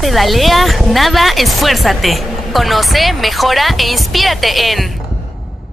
pedalea, nada, esfuérzate. Conoce, mejora e inspírate en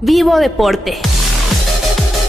Vivo Deporte.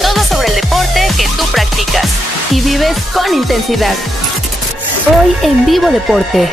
Todo sobre el deporte que tú practicas y vives con intensidad. Hoy en Vivo Deporte.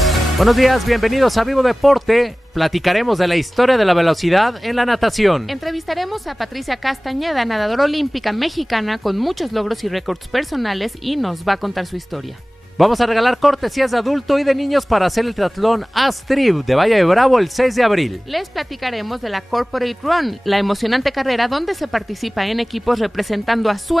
Buenos días, bienvenidos a Vivo Deporte. Platicaremos de la historia de la velocidad en la natación. Entrevistaremos a Patricia Castañeda, nadadora olímpica mexicana con muchos logros y récords personales y nos va a contar su historia. Vamos a regalar cortesías de adulto y de niños para hacer el triatlón Astrib de Valle de Bravo el 6 de abril. Les platicaremos de la Corporate Run, la emocionante carrera donde se participa en equipos representando a su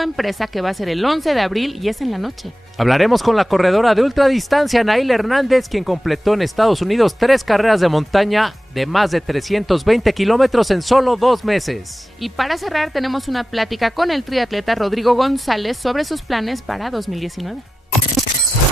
empresa que va a ser el 11 de abril y es en la noche. Hablaremos con la corredora de ultradistancia Nail Hernández, quien completó en Estados Unidos tres carreras de montaña de más de 320 kilómetros en solo dos meses. Y para cerrar tenemos una plática con el triatleta Rodrigo González sobre sus planes para 2019.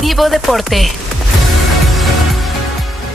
Vivo Deporte.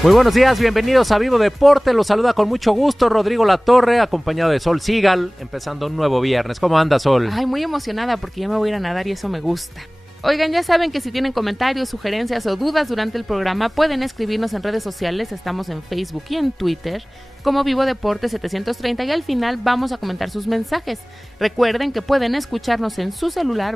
Muy buenos días, bienvenidos a Vivo Deporte. Los saluda con mucho gusto Rodrigo Latorre, acompañado de Sol Sigal, empezando un nuevo viernes. ¿Cómo anda, Sol? Ay, muy emocionada porque ya me voy a ir a nadar y eso me gusta. Oigan, ya saben que si tienen comentarios, sugerencias o dudas durante el programa, pueden escribirnos en redes sociales. Estamos en Facebook y en Twitter como Vivo Deporte 730 y al final vamos a comentar sus mensajes. Recuerden que pueden escucharnos en su celular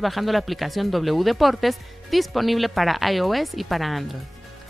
bajando la aplicación W Deportes disponible para iOS y para Android.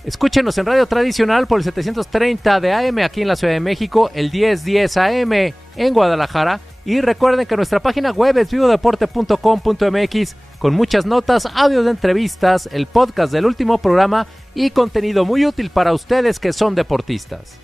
Escúchenos en radio tradicional por el 730 de AM aquí en la Ciudad de México, el 1010 AM en Guadalajara y recuerden que nuestra página web es vivodeporte.com.mx con muchas notas, audio de entrevistas, el podcast del último programa y contenido muy útil para ustedes que son deportistas.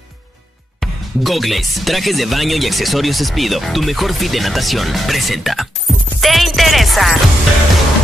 Gogles, trajes de baño y accesorios Speedo, tu mejor fit de natación, presenta. ¿Te interesa?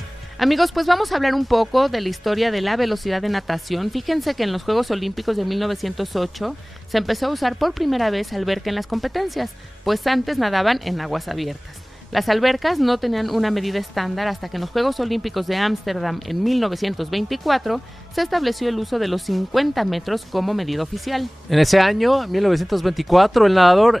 Amigos, pues vamos a hablar un poco de la historia de la velocidad de natación. Fíjense que en los Juegos Olímpicos de 1908 se empezó a usar por primera vez alberca en las competencias, pues antes nadaban en aguas abiertas. Las albercas no tenían una medida estándar hasta que en los Juegos Olímpicos de Ámsterdam en 1924 se estableció el uso de los 50 metros como medida oficial. En ese año, 1924, el nadador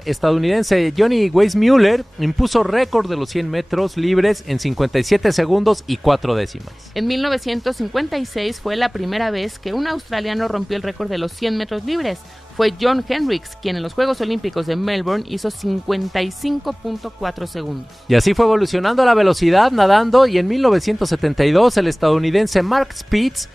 estadounidense Johnny Weissmuller impuso récord de los 100 metros libres en 57 segundos y 4 décimas. En 1956 fue la primera vez que un australiano rompió el récord de los 100 metros libres, fue John Hendricks, quien en los Juegos Olímpicos de Melbourne hizo 55.4 segundos. Y así fue evolucionando la velocidad nadando y en 1972 el estadounidense Mark Spitz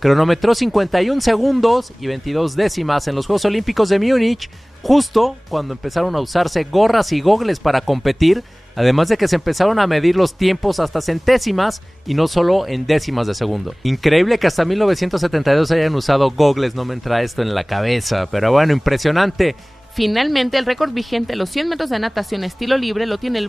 cronometró 51 segundos y 22 décimas en los Juegos Olímpicos de Múnich, justo cuando empezaron a usarse gorras y gogles para competir Además de que se empezaron a medir los tiempos hasta centésimas y no solo en décimas de segundo. Increíble que hasta 1972 hayan usado gogles, no me entra esto en la cabeza, pero bueno, impresionante. Finalmente, el récord vigente los 100 metros de natación estilo libre lo tiene el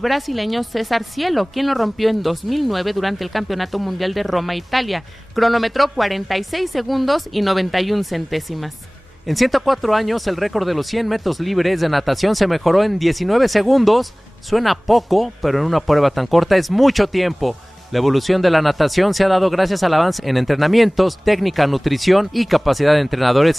brasileño César Cielo, quien lo rompió en 2009 durante el Campeonato Mundial de Roma, Italia. Cronometró 46 segundos y 91 centésimas. En 104 años, el récord de los 100 metros libres de natación se mejoró en 19 segundos. Suena poco, pero en una prueba tan corta es mucho tiempo. La evolución de la natación se ha dado gracias al avance en entrenamientos, técnica, nutrición y capacidad de entrenadores,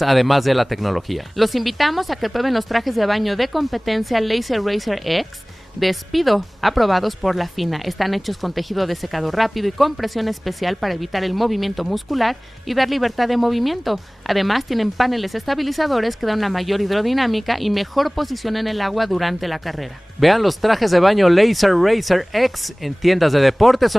además de la tecnología. Los invitamos a que prueben los trajes de baño de competencia Laser Racer X Despido, aprobados por la FINA. Están hechos con tejido de secado rápido y con presión especial para evitar el movimiento muscular y dar libertad de movimiento. Además, tienen paneles estabilizadores que dan una mayor hidrodinámica y mejor posición en el agua durante la carrera. Vean los trajes de baño Laser Racer X en tiendas de deportes o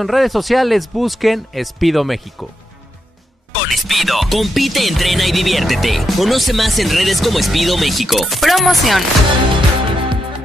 en redes sociales. Busquen Espido México. Con Espido, compite, entrena y diviértete. Conoce más en redes como Espido México. Promoción.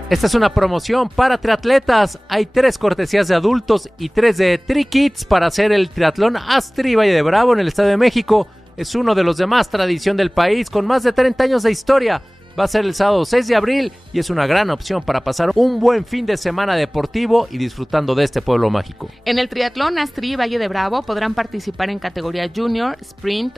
Esta es una promoción para triatletas. Hay tres cortesías de adultos y tres de tri kits para hacer el triatlón Astri Valle de Bravo en el Estado de México. Es uno de los de más tradición del país, con más de 30 años de historia. Va a ser el sábado 6 de abril y es una gran opción para pasar un buen fin de semana deportivo y disfrutando de este pueblo mágico. En el triatlón Astri Valle de Bravo podrán participar en categoría junior, sprint,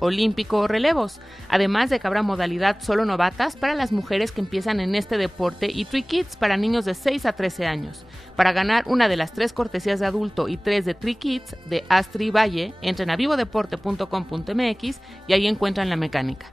olímpico o relevos, además de que habrá modalidad solo novatas para las mujeres que empiezan en este deporte y Tri Kids para niños de 6 a 13 años. Para ganar una de las tres cortesías de adulto y tres de Tri Kids de Astri Valle, entren a vivodeporte.com.mx y ahí encuentran la mecánica.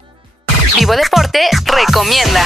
Vivo Deporte recomienda.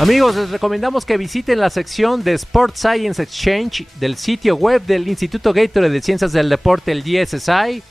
Amigos, les recomendamos que visiten la sección de Sport Science Exchange del sitio web del Instituto Gatorade de Ciencias del Deporte, el DSSI.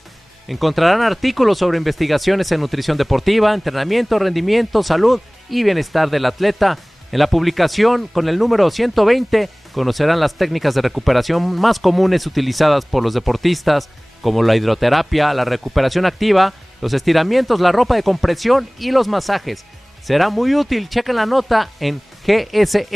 Encontrarán artículos sobre investigaciones en nutrición deportiva, entrenamiento, rendimiento, salud y bienestar del atleta. En la publicación con el número 120 conocerán las técnicas de recuperación más comunes utilizadas por los deportistas, como la hidroterapia, la recuperación activa, los estiramientos, la ropa de compresión y los masajes. Será muy útil, chequen la nota en gssi.org.mx,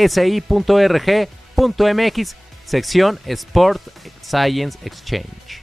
sección Sport Science Exchange.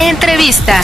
Entrevista.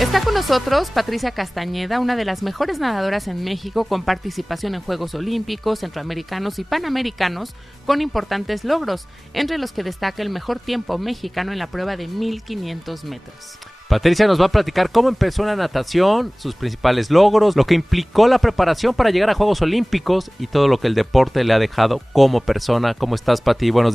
Está con nosotros Patricia Castañeda, una de las mejores nadadoras en México con participación en Juegos Olímpicos, Centroamericanos y Panamericanos con importantes logros, entre los que destaca el mejor tiempo mexicano en la prueba de 1500 metros. Patricia nos va a platicar cómo empezó la natación, sus principales logros, lo que implicó la preparación para llegar a Juegos Olímpicos y todo lo que el deporte le ha dejado como persona. ¿Cómo estás, Pati? Buenos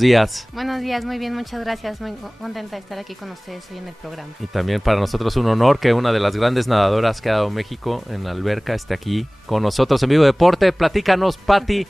días. Buenos días, muy bien, muchas gracias. Muy contenta de estar aquí con ustedes hoy en el programa. Y también para nosotros un honor que una de las grandes nadadoras que ha dado México en alberca esté aquí con nosotros en Vivo Deporte. Platícanos, Pati,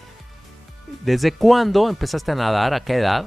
¿desde cuándo empezaste a nadar? ¿A qué edad?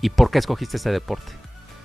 ¿Y por qué escogiste este deporte?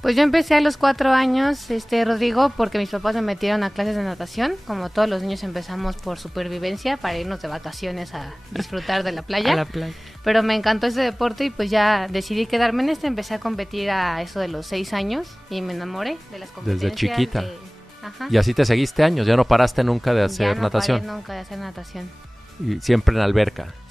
Pues yo empecé a los cuatro años, este Rodrigo, porque mis papás me metieron a clases de natación. Como todos los niños empezamos por supervivencia para irnos de vacaciones a disfrutar de la playa. A la playa. Pero me encantó ese deporte y pues ya decidí quedarme en este. Empecé a competir a eso de los seis años y me enamoré de las competencias. Desde chiquita. de- Ajá. Y así te seguiste años, ya no paraste nunca de Ya hacer no natación. paré nunca de hacer natación. Y siempre en alberca.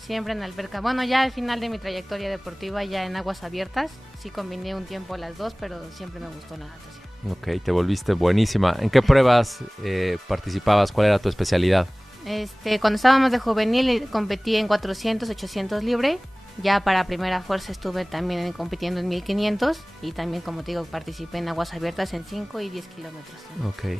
Siempre en alberca. Bueno, ya al final de mi trayectoria deportiva, ya en aguas abiertas, sí combiné un tiempo las dos, pero siempre me gustó la natación. Ok, te volviste buenísima. ¿En qué pruebas eh, participabas? ¿Cuál era tu especialidad? Este, cuando estábamos de juvenil eh, competí en 400, 800 libre. Ya para primera fuerza estuve también en- compitiendo en 1500 y también, como te digo, participé en aguas abiertas en 5 y 10 kilómetros. Ok.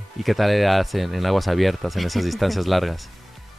¿Y qué tal eras en, en aguas abiertas, en esas distancias largas?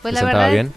Pues ¿Te la sentaba verdad, bien?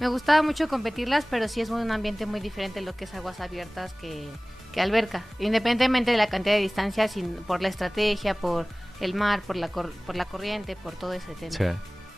Me gustaba mucho competirlas, pero sí es un ambiente muy diferente lo que es aguas abiertas que, que alberca. Independientemente de la cantidad de distancia, sin, por la estrategia, por el mar, por la, cor- por la corriente, por todo ese tema. Sí.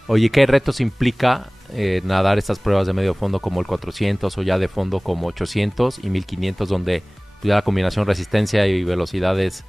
Oye, ¿qué retos implica eh, nadar estas pruebas de medio fondo como el 400 o ya de fondo como 800 y 1500 donde ya la combinación resistencia y velocidad es,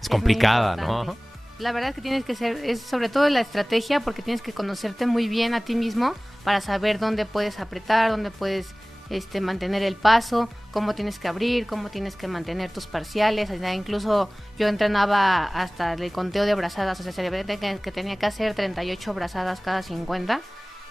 es complicada, ¿no? La verdad es que tienes que ser, es sobre todo la estrategia, porque tienes que conocerte muy bien a ti mismo para saber dónde puedes apretar, dónde puedes este, mantener el paso, cómo tienes que abrir, cómo tienes que mantener tus parciales. incluso yo entrenaba hasta el conteo de brazadas, o sea, sabía que, que tenía que hacer 38 brazadas cada 50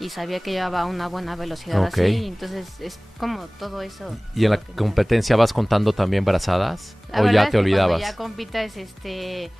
y sabía que llevaba una buena velocidad así. Entonces es como todo eso. ¿Y en la competencia vas contando también brazadas? la ¿O ya te olvidabas? ya compitas este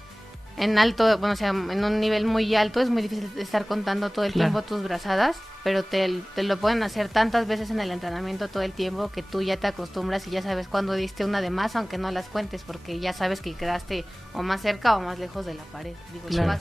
en alto, bueno, o sea, en un nivel muy alto es muy difícil estar contando todo el Claro. tiempo tus brazadas, pero te, te lo pueden hacer tantas veces en el entrenamiento todo el tiempo que tú ya te acostumbras y ya sabes cuándo diste una de más, aunque no las cuentes, porque ya sabes que quedaste o más cerca o más lejos de la pared. Digo, Claro.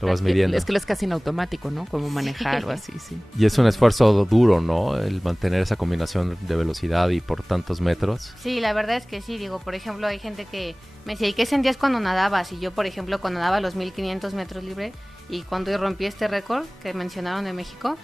Lo vas Es que- midiendo. Es que lo es casi en automático, ¿no? Como manejar o así, sí. Y es un esfuerzo duro, ¿no? El mantener esa combinación de velocidad y por tantos metros. Sí, la verdad es que sí, digo, por ejemplo, hay gente que me decía, ¿y qué sentías cuando nadabas? Y yo, por ejemplo, cuando nadaba los 1500 metros libre y cuando yo rompí este récord que mencionaron de México,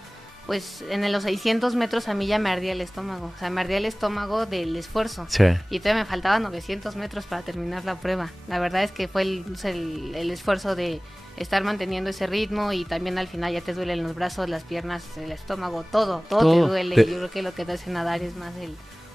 pues en los 600 metros a mí ya me ardía el estómago, o sea, me ardía el estómago del esfuerzo. Sí. Y todavía me faltaban 900 metros para terminar la prueba. La verdad es que fue el esfuerzo de estar manteniendo ese ritmo y también al final ya te duelen los brazos, las piernas, el estómago, todo, todo, Todo. te duele. Te- yo creo que lo que te hace nadar es más el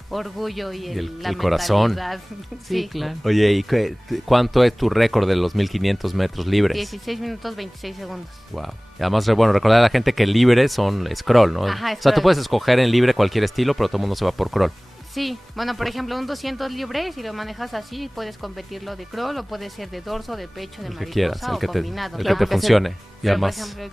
orgullo y, Y el, el- la el corazón. mentalidad. Sí, claro. Oye, ¿y qué- cuánto es tu récord de los 1500 metros libres? 16 minutos 26 segundos. Wow. Y además, bueno, recordar a la gente que libres son scroll, ¿no? Ajá, o sea, tú puedes escoger en libre cualquier estilo, pero todo el mundo se va por crawl. Sí, bueno, por ejemplo, un 200 libre, si lo manejas así, puedes competirlo de crawl o puede ser de dorso, de pecho, de El que mariposa quieras, el o que te, combinado. el que te funcione. Y Pero, además, por ejemplo, el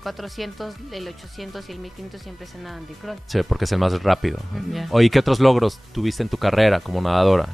400, el 800 y el 1500 siempre se nadan de crawl. sí, porque es el más rápido. Ya. Oye, ¿qué otros logros tuviste en tu carrera como nadadora?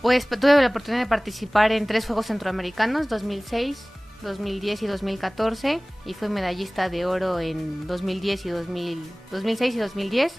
Pues tuve la oportunidad de participar en tres Juegos Centroamericanos, 2006, 2010 y 2014, y fui medallista de oro en 2010 y 2000, 2006 y 2010.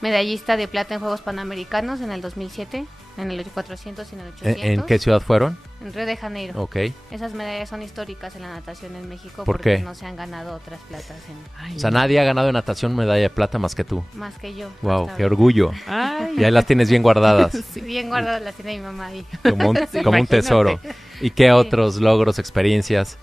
Medallista de plata en Juegos Panamericanos en el 2007, en el 400 y en el 800. ¿En, en qué ciudad fueron? En Río de Janeiro. Ok. Esas medallas son históricas en la natación en México ¿Por porque qué? no se han ganado otras platas en, Ay, O sea, nadie ha ganado en natación medalla de plata más que tú. más que yo. Wow, qué ahora. orgullo. Ay. Y ahí las tienes bien guardadas, Bien guardadas las tiene mi mamá ahí. como un, Sí, como un imagínate. tesoro. ¿Y qué otros logros, experiencias?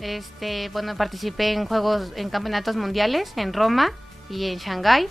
Este, bueno, participé en juegos, en campeonatos mundiales en Roma y en Shanghái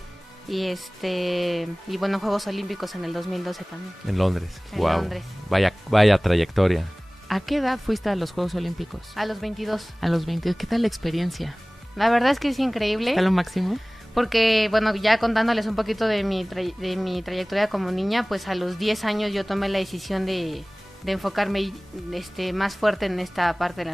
y este y bueno, Juegos Olímpicos en el 2012 también. En Londres. En wow. Londres. Vaya, vaya trayectoria. ¿A qué edad fuiste a los Juegos Olímpicos? A los 22. A los 20. ¿Qué tal la experiencia? La verdad es que es increíble ¿Está lo máximo? porque bueno, ya contándoles un poquito de mi de mi trayectoria como niña, pues a los 10 años yo tomé la decisión de de enfocarme este más fuerte en esta parte de la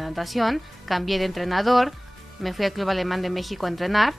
natación, cambié de entrenador, me fui al Club Alemán de México a entrenar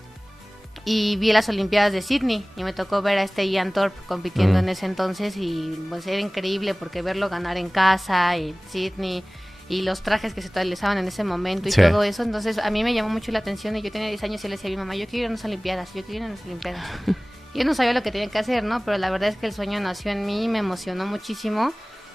y vi las Olimpiadas de Sydney y me tocó ver a este Ian Thorpe compitiendo Mm. en ese entonces y pues era increíble porque verlo ganar en casa en Sydney y los trajes que se utilizaban en ese momento y Sí. todo eso, entonces a mí me llamó mucho la atención y yo tenía 10 años y le decía a mi mamá, yo quiero ir a unas Olimpiadas, yo quiero ir a unas Olimpiadas. yo no sabía lo que tenía que hacer, ¿no? Pero la verdad es que el sueño nació en mí y me emocionó muchísimo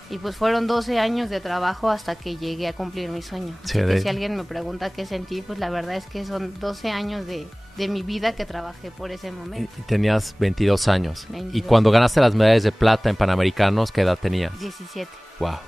y pues fueron 12 años de trabajo hasta que llegué a cumplir mi sueño. Sí, Así que de- si alguien me pregunta qué sentí, pues la verdad es que son 12 años de, de mi vida que trabajé por ese momento. y tenías 22 años. Y 22. cuando ganaste las medallas de plata en Panamericanos, ¿qué edad tenías? 17. Wow.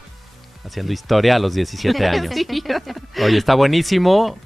Haciendo historia a los 17 años. Sí. Oye, está buenísimo.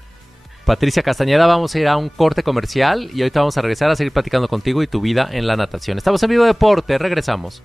Patricia Castañeda, vamos a ir a un corte comercial y ahorita vamos a regresar a seguir platicando contigo y tu vida en la natación. Estamos en Vivo Deporte, regresamos.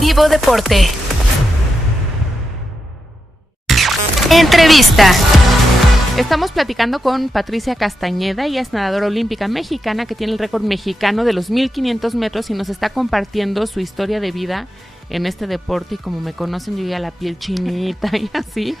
Vivo Deporte. Entrevista. Estamos platicando con Patricia Castañeda, ella es nadadora olímpica mexicana que tiene el récord mexicano de los 1500 metros y nos está compartiendo su historia de vida en este deporte y como me conocen yo ya la piel chinita y así.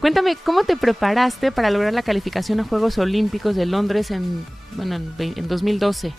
Cuéntame, ¿cómo te preparaste para lograr la calificación a Juegos Olímpicos de Londres en, bueno, en, ve- en 2012?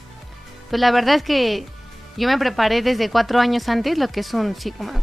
Pues la verdad es que yo me preparé desde cuatro años antes, lo que es un,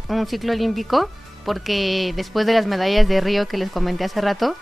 un ciclo olímpico, porque después de las medallas de Río que les comenté hace rato,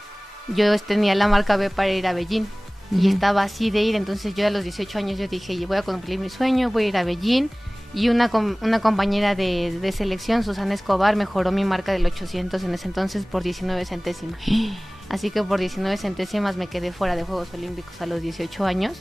yo tenía la marca B para ir a Beijing. Y estaba así de ir, entonces yo a los 18 años yo dije, voy a cumplir mi sueño, voy a ir a Beijing. Y una, com- una compañera de, de selección, Susana Escobar, mejoró mi marca del 800 en ese entonces por 19 centésimas. Así que por 19 centésimas me quedé fuera de Juegos Olímpicos a los 18 años.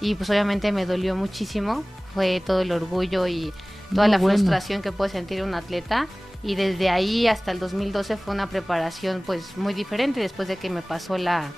Y pues obviamente me dolió muchísimo. Fue todo el orgullo y toda la bueno. frustración que puede sentir un atleta. Y desde ahí hasta el 2012 fue una preparación pues muy diferente después de que me pasó la,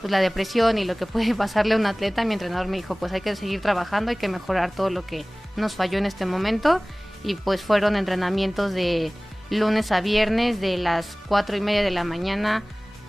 pues, la depresión y lo que puede pasarle a un atleta. Mi entrenador me dijo pues hay que seguir trabajando, hay que mejorar todo lo que nos falló en este momento. Y pues fueron entrenamientos de lunes a viernes de las cuatro y media de la mañana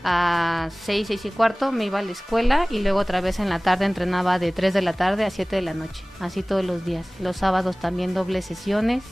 a 6, 6 y cuarto me iba a la escuela y luego otra vez en la tarde entrenaba de 3 de la tarde a 7 de la noche, así todos los días. Los sábados también dobles sesiones.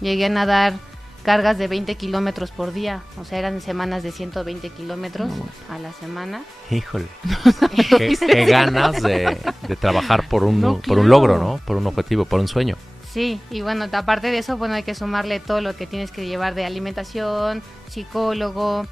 Llegué a nadar cargas de 20 kilómetros por día, o sea, eran semanas de 120 kilómetros a la semana. Híjole. qué, qué ganas de, de trabajar por un, No, por un logro, ¿no? Por un objetivo, por un sueño. Sí, y bueno, aparte de eso, bueno, hay que sumarle todo lo que tienes que llevar de alimentación, psicólogo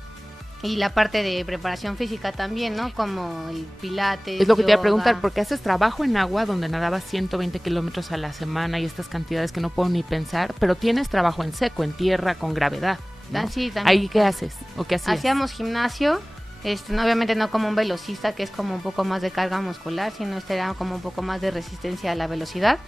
y la parte de preparación física también, ¿no? Como el pilates. Es lo que te iba a preguntar, porque haces trabajo en agua donde nadabas 120 kilómetros a la semana y estas cantidades que no puedo ni pensar, pero tienes trabajo en seco, en tierra, con gravedad. ¿no? Ah, sí, también. ¿Ahí qué haces? ¿O qué hacías? Hacíamos gimnasio, este, no, obviamente no como un velocista que es como un poco más de carga muscular, sino este era como un poco más de resistencia a la velocidad.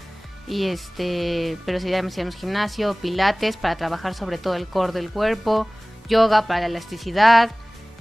Y este, pero sí hacíamos gimnasio, pilates para trabajar sobre todo el core del cuerpo, yoga para la elasticidad,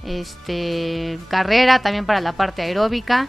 este, carrera también para la parte aeróbica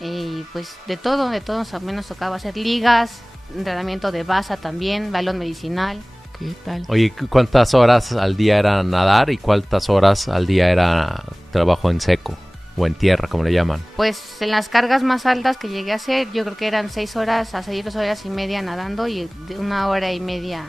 y pues de todo, de todo, al menos tocaba hacer ligas, entrenamiento de basa también, balón medicinal. ¿Qué tal? Oye, ¿cu- ¿cuántas horas al día era nadar y cuántas horas al día era trabajo en seco o en tierra, como le llaman? Pues en las cargas más altas que llegué a hacer, yo creo que eran seis horas a seis horas y media nadando y de una hora y media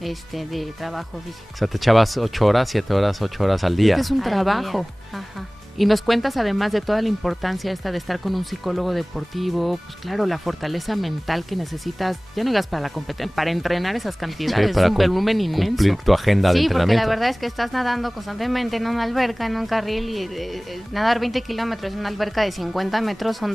este de trabajo físico. O sea, te echabas ocho horas, siete horas, ocho horas al día. Es que es un Al trabajo. día. Ajá. Y nos cuentas además de toda la importancia esta de estar con un psicólogo deportivo, pues claro, la fortaleza mental que necesitas, ya no digas para la competencia, para entrenar esas cantidades, para es un volumen inmenso. Cumplir tu agenda de Sí, porque entrenamiento. la verdad es que estás nadando constantemente en una alberca, en un carril y eh, eh, nadar 20 kilómetros en una alberca de 50 metros son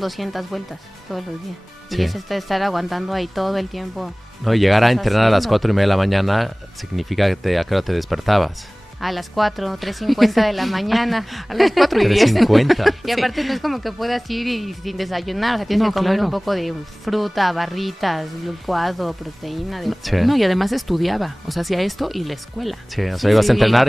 200 vueltas todos los días. Sí. Y es este- estar aguantando ahí todo el tiempo No, y llegar a entrenar a las haciendo? cuatro y media de la mañana significa que te, a qué hora te despertabas. a las 4, 3.50 de la mañana. A las 4 y 10. 3.50. Y aparte no es como que puedas ir y sin desayunar, o sea, tienes No, que comer claro. un poco de fruta, barritas, licuado, proteína. De... Sí. No, y además estudiaba, o sea, hacía esto y la escuela. Sí, o sea, Sí, ibas sí, a entrenar,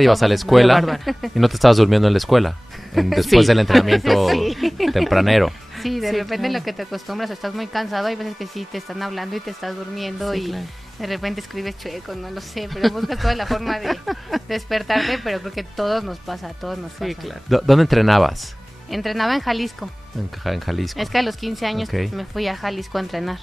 ibas a la escuela y no te estabas durmiendo en la escuela. en- después Sí. del entrenamiento Sí. tempranero. Sí, de Sí, repente en claro. lo que te acostumbras, estás muy cansado, hay veces que sí te están hablando y te estás durmiendo Sí, y claro. de repente escribes chueco, no lo sé, pero buscas toda la forma de despertarte, pero creo que todos nos pasa, a todos nos pasa. Sí, claro. ¿Dónde entrenabas? Entrenaba en Jalisco. En, Jalisco. Es que a los 15 años me fui a Jalisco a entrenar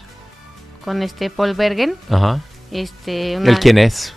con este Paul Bergen. Ajá. Este, una- ¿El quién es?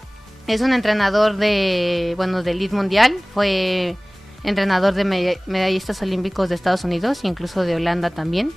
Es un entrenador de, bueno, de elite mundial. Fue entrenador de meda- medallistas olímpicos de Estados Unidos, incluso de Holanda también.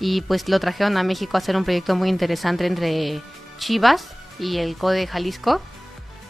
Y pues lo trajeron a México a hacer un proyecto muy interesante entre Chivas y el CODE Jalisco.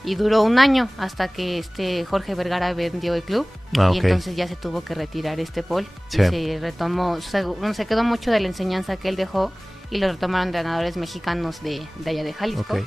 Y duró un año hasta que este Jorge Vergara vendió el club. Ah, Y entonces ya se tuvo que retirar este Paul. Sí. Y se retomó, se, se quedó mucho de la enseñanza que él dejó y lo retomaron entrenadores mexicanos de, de allá de Jalisco. Ok.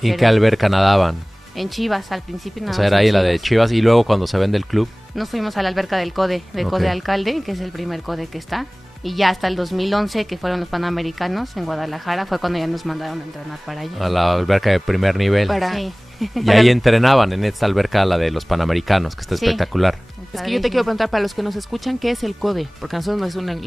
¿Y qué alberca nadaban? En Chivas, al principio O nada sea, más era ahí la de. Chivas y luego cuando se vende el club. Nos fuimos a la alberca del CODE, del Ok. CODE Alcalde, que es el primer CODE que está. Y ya hasta el 2011, que fueron los Panamericanos en Guadalajara, fue cuando ya nos mandaron a entrenar para allá. a la alberca de primer nivel. Para- Sí. Y ahí entrenaban en esta alberca, la de los Panamericanos, que está Sí. espectacular. Es que yo te quiero preguntar para los que nos escuchan qué es el CODE, porque a nosotros no es un len-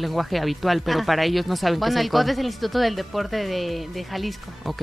lenguaje habitual, pero Ah. para ellos no saben Bueno, qué es el el CODE CODE. es el Instituto del Deporte de, de Jalisco. Ok.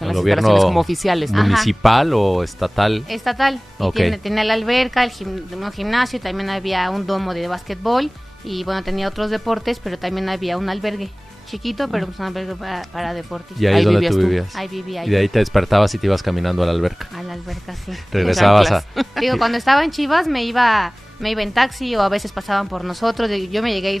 Son El las instalaciones como oficiales. Ajá. ¿Municipal o estatal? Estatal. Y Ok. tiene, tenía la alberca, el gim- un gimnasio, también había un domo de básquetbol. Y bueno, tenía otros deportes, pero también había un albergue chiquito, pero pues un albergue para, para deportistas. Y ahí, Ahí es donde vivías tú vivías. Ahí vivía Y de ahí te despertabas y te ibas caminando a la alberca. a la alberca, sí. Regresabas a... Digo, cuando estaba en Chivas me iba me iba en taxi o a veces pasaban por nosotros. Yo me llegué a ir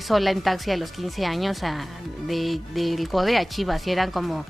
sola en taxi a los 15 años a, de, del CODE a Chivas y eran como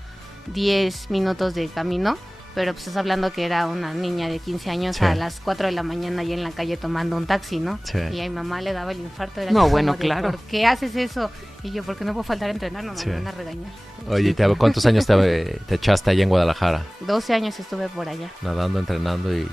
10 minutos de camino. Pero pues estás hablando que era una niña de 15 años Sí. a las 4 de la mañana ahí en la calle tomando un taxi, ¿no? Sí. Y a mi mamá le daba el infarto. Era No, bueno, de, claro. ¿Por qué haces eso? Y yo, porque no puedo faltar a entrenar, no me Sí. van a regañar. Oye, ¿te- ¿cuántos años te, te echaste allá en Guadalajara? 12 años estuve por allá, Nadando, entrenando y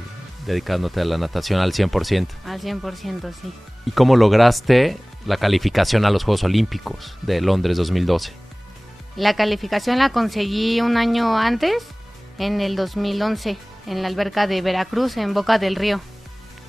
dedicándote a la natación al 100%. al 100%, sí. ¿Y cómo lograste la calificación a los Juegos Olímpicos de Londres 2012? La calificación la conseguí un año antes, en el 2011, en la alberca de Veracruz, en Boca del Río.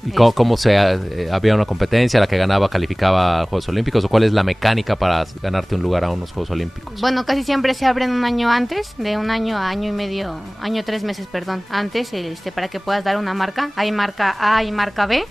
¿Y cómo, se eh, había una competencia, la que ganaba calificaba a Juegos Olímpicos? ¿O cuál es la mecánica para ganarte un lugar a unos Juegos Olímpicos? Bueno, casi siempre se abren un año antes, de un año a año y medio, año tres meses, perdón, antes, este, para que puedas dar una marca. Hay marca A y marca B.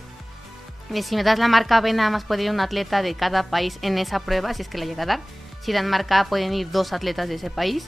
Y si me das la marca B, nada más puede ir un atleta de cada país en esa prueba, si es que la llega a dar. Si dan marca pueden ir dos atletas de ese país.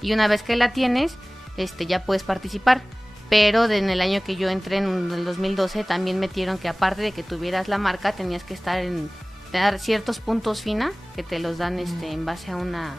Y una vez que la tienes, este, ya puedes participar. Pero en el año que yo entré, en el 2012, también metieron que aparte de que tuvieras la marca, tenías que estar en dar ciertos puntos FINA, que te los dan este, en base a una,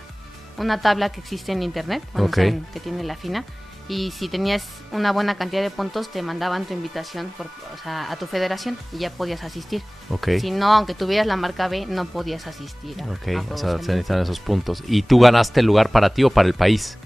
una tabla que existe en internet, bueno, Ok. o sea, en- que tiene la FINA. Y si tenías una buena cantidad de puntos, te mandaban tu invitación por, o sea, a tu federación y ya podías asistir. Si no, aunque tuvieras la marca B, no podías asistir. A, a Ok, o sea, se necesitan esos puntos. ¿Y tú ganaste el lugar para ti o para el país?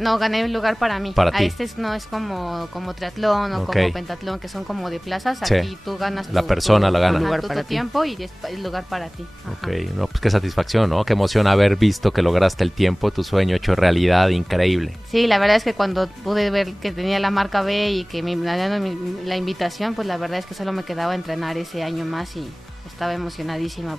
No, gané el lugar para mí. Para a ti. este es- no es como, como triatlón o como pentatlón, que son como de plazas. Sí. Aquí tú ganas La tu- persona tu- la gana. ajá, Lugar tu- para tu ti. tiempo y es el lugar para ti. Ajá. Ok, no, pues qué satisfacción, ¿no? Qué emoción haber visto que lograste el tiempo, tu sueño hecho realidad, increíble. Sí, la verdad es que cuando pude ver que tenía la marca B y que me me dieron mi- la invitación, pues la verdad es que solo me quedaba entrenar ese año más y estaba emocionadísima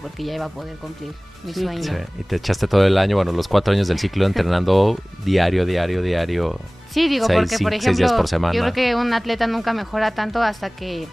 porque ya iba a poder cumplir mi Sí, sueño. Sí, y te echaste todo el año, bueno, los cuatro años del ciclo entrenando diario, diario, diario. Sí, digo, Seis, porque por seis días ejemplo, por semana. yo creo que un atleta nunca mejora tanto hasta que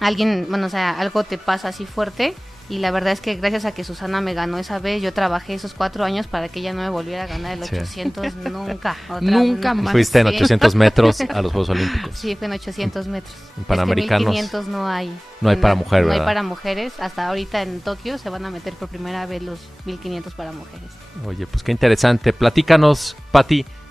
alguien, bueno, o sea, algo te pasa así fuerte y la verdad es que gracias a que Susana me ganó esa vez, yo trabajé esos cuatro años para que ella no me volviera a ganar el 800 nunca. Nunca más. Fuiste en 800 metros a los Juegos Olímpicos. Sí, fue en 800 metros. En Panamericanos. Es que 1500 no hay. No hay para mujeres, No hay para mujeres. Hasta ahorita en Tokio se van a meter por primera vez los 1500 para mujeres. Oye, pues qué interesante. Platícanos, Pati,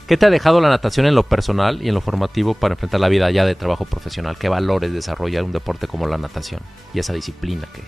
¿qué te ha dejado la natación en lo personal y en lo formativo para enfrentar la vida ya de trabajo profesional? ¿Qué valores desarrollar un deporte como la natación y esa disciplina que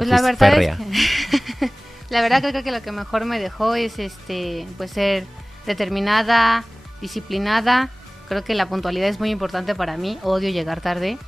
Pues la verdad es que, la verdad creo que lo que mejor me dejó es este pues ser determinada, disciplinada. Creo que la puntualidad es muy importante para mí. Odio llegar tarde.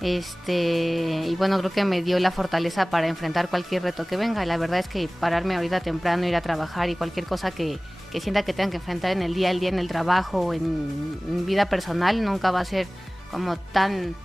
Este, y bueno, creo que me dio la fortaleza para enfrentar cualquier reto que venga. La verdad es que pararme ahorita temprano, ir a trabajar y cualquier cosa que, que sienta que tenga que enfrentar en el día al día, en el trabajo, en, en vida personal, nunca va a ser como tan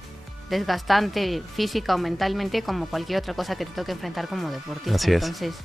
desgastante física o mentalmente como cualquier otra cosa que te toque enfrentar como deportista. Así es. Entonces,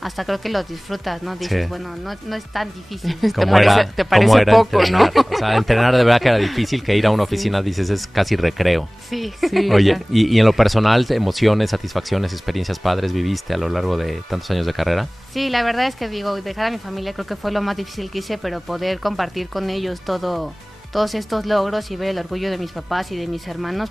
hasta creo que lo disfrutas, ¿no? Dices, Sí. bueno, no, no es tan difícil. ¿Te ¿Cómo parece- era, te parece cómo era poco, no? entrenar? O sea, entrenar de verdad que era difícil, que ir a una oficina, dices, es casi recreo. Sí. Sí, Oye, y, y en lo personal, emociones, satisfacciones, experiencias padres viviste a lo largo de tantos años de carrera? Sí, la verdad es que digo, dejar a mi familia creo que fue lo más difícil que hice, pero poder compartir con ellos todo, todos estos logros y ver el orgullo de mis papás y de mis hermanos,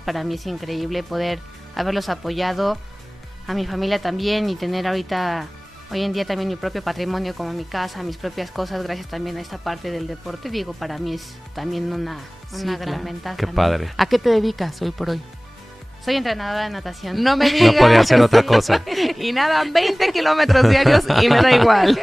para mí es increíble poder haberlos apoyado, a mi familia también y tener ahorita, hoy en día también mi propio patrimonio como mi casa, mis propias cosas, gracias también a esta parte del deporte, digo, para mí es también una, una Sí, gran claro. ventaja. Qué ¿no? padre. ¿A qué te dedicas hoy por hoy? Soy entrenadora de natación. No me digas. No podía hacer otra cosa. Y nada, 20 kilómetros diarios y me da igual.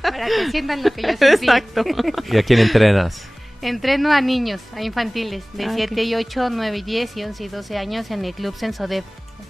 Para que sientan lo que yo sentí. Exacto. ¿Y a quién entrenas? Entreno a niños, a infantiles, de Ah, 7 qué- y 8, 9 y 10 y 11 y 12 años en el Club Sensodep,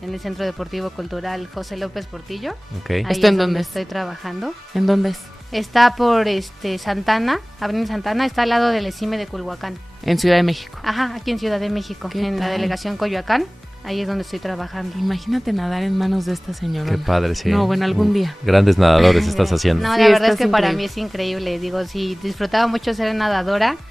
en el Centro Deportivo Cultural José López Portillo. Ok. Ahí ¿Esto es en dónde es? estoy trabajando. ¿En dónde es? Está por este Santana, Avenida Santana, está al lado del ECIME de Culhuacán. En Ciudad de México. Ajá, aquí en Ciudad de México, ¿Qué en la delegación Coyoacán. Ahí es donde estoy trabajando. Imagínate nadar en manos de esta señora. Qué padre, sí. No, bueno, algún Mm, día. Grandes nadadores estás haciendo. No, Sí, la verdad es que para mí es increíble. Digo, sí, disfrutaba mucho ser nadadora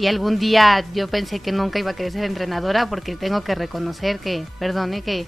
y algún día yo pensé que nunca iba a querer ser entrenadora porque tengo que reconocer que, perdone, que,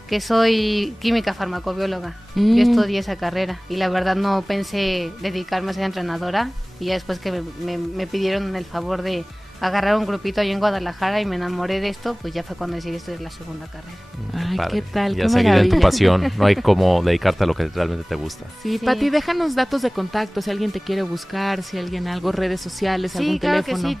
que soy química farmacobióloga. Mm. Yo estudié esa carrera y la verdad no pensé dedicarme a ser entrenadora y ya después que me, me- me pidieron el favor de agarrar un grupito ahí en Guadalajara y me enamoré de esto, pues ya fue cuando decidí estudiar la segunda carrera. Ay, Padre. qué tal, Y a qué seguir en tu pasión. No hay como dedicarte a lo que realmente te gusta. Sí, Sí. Pati, déjanos datos de contacto, si alguien te quiere buscar, si alguien algo, redes sociales, Sí, algún claro teléfono. que sí.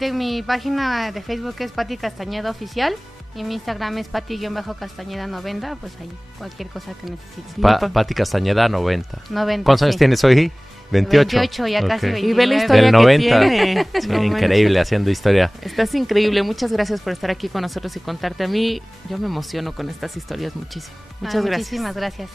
de- mi página de Facebook es Pati Castañeda Oficial y mi Instagram es Pati-Castañeda 90. Pues ahí, cualquier cosa que necesites. Sí, Pa- pa- Pati Castañeda, 90. 90. ¿Cuántos años sí. tienes hoy? 28. 28, ya casi Ok. 29. Y ve la historia Del que 90. tiene. Sí, No increíble, haciendo historia. Estás increíble. Muchas gracias por estar aquí con nosotros y contarte. A mí, yo me emociono con estas historias muchísimo. Muchas Ah, gracias. Muchísimas gracias.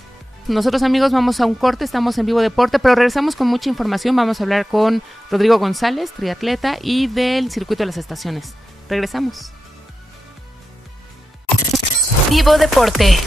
Nosotros amigos vamos a un corte, estamos en vivo deporte, pero regresamos con mucha información. Vamos a hablar con Rodrigo González, triatleta, y del circuito de las estaciones. Regresamos. Vivo Deporte.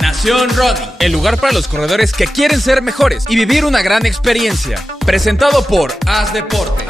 Nación Running, el lugar para los corredores que quieren ser mejores y vivir una gran experiencia. Presentado por Haz Deporte.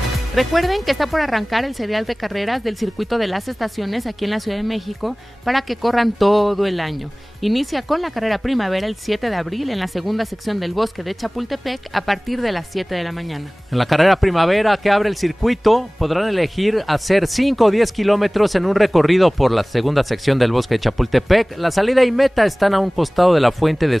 Recuerden que está por arrancar el serial de carreras del circuito de las estaciones aquí en la Ciudad de México para que corran todo el año. Inicia con la carrera primavera el 7 de abril en la segunda sección del bosque de Chapultepec a partir de las 7 de la mañana. En la carrera primavera que abre el circuito, podrán elegir hacer 5 o 10 kilómetros en un recorrido por la segunda sección del bosque de Chapultepec. La salida y meta están a un costado de la fuente de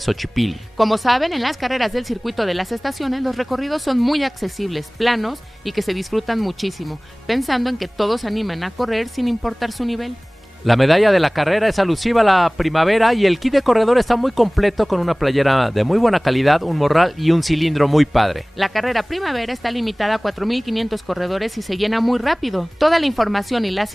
Xochipilli. Como saben, en las carreras del circuito de las estaciones los recorridos son muy accesibles, planos y que se disfrutan muchísimo, pensando en que todos se animen a correr sin importar su nivel. La medalla de la carrera es alusiva a la primavera y el kit de corredor está muy completo con una playera de muy buena calidad, un morral y un cilindro muy padre. La carrera primavera está limitada a 4.500 corredores y se llena muy rápido. Toda la información y las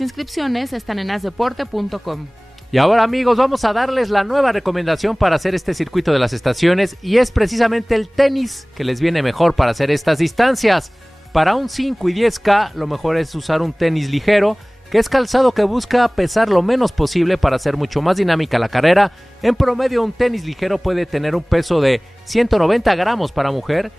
inscripciones están en asdeporte.com. Y ahora amigos, vamos a darles la nueva recomendación para hacer este circuito de las estaciones y es precisamente el tenis que les viene mejor para hacer estas distancias. Para un 5 y 10K lo mejor es usar un tenis ligero, que es calzado que busca pesar lo menos posible para hacer mucho más dinámica la carrera. En promedio un tenis ligero puede tener un peso de 190 gramos para mujer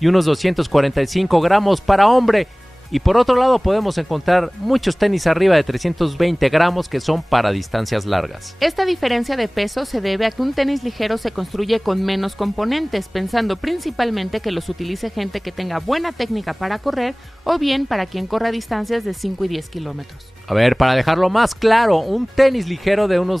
y unos 245 gramos para hombre. Y por otro lado podemos encontrar muchos tenis arriba de 320 gramos que son para distancias largas. Esta diferencia de peso se debe a que un tenis ligero se construye con menos componentes, pensando principalmente que los utilice gente que tenga buena técnica para correr o bien para quien corra distancias de 5 y 10 kilómetros. A ver, para dejarlo más claro, un tenis ligero de unos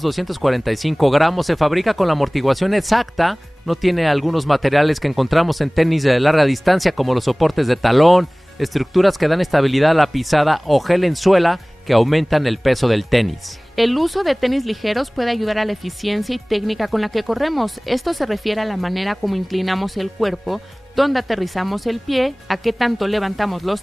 245 gramos se fabrica con la amortiguación exacta, no tiene algunos materiales que encontramos en tenis de larga distancia como los soportes de talón, estructuras que dan estabilidad a la pisada o gel en suela que aumentan el peso del tenis. El uso de tenis ligeros puede ayudar a la eficiencia y técnica con la que corremos. Esto se refiere a la manera como inclinamos el cuerpo, dónde aterrizamos el pie, a qué tanto levantamos los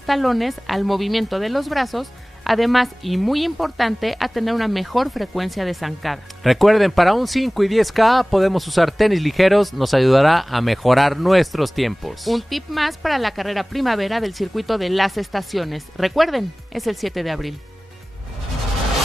talones, al movimiento de los brazos, además y muy importante a tener una mejor frecuencia de zancada. Recuerden, para un 5 y 10K podemos usar tenis ligeros, nos ayudará a mejorar nuestros tiempos. Un tip más para la carrera primavera del circuito de las estaciones. Recuerden, es el 7 de abril.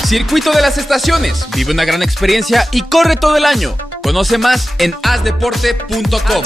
Circuito de las estaciones. Vive una gran experiencia y corre todo el año. Conoce más en asdeporte.com.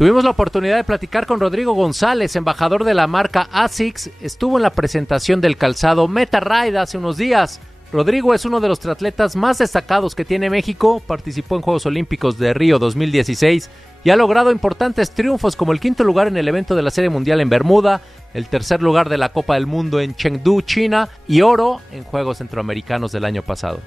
Tuvimos la oportunidad de platicar con Rodrigo González, embajador de la marca ASICS. Estuvo en la presentación del calzado Meta Ride hace unos días. Rodrigo es uno de los triatletas más destacados que tiene México, participó en Juegos Olímpicos de Río 2016 y ha logrado importantes triunfos como el quinto lugar en el evento de la Serie Mundial en Bermuda, el tercer lugar de la Copa del Mundo en Chengdu, China y oro en Juegos Centroamericanos del año pasado.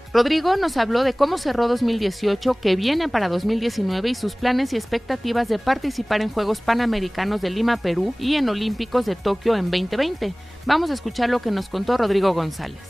Rodrigo nos habló de cómo cerró 2018, que viene para 2019 y sus planes y expectativas de participar en Juegos Panamericanos de Lima, Perú y en Olímpicos de Tokio en 2020. Vamos a escuchar lo que nos contó Rodrigo González.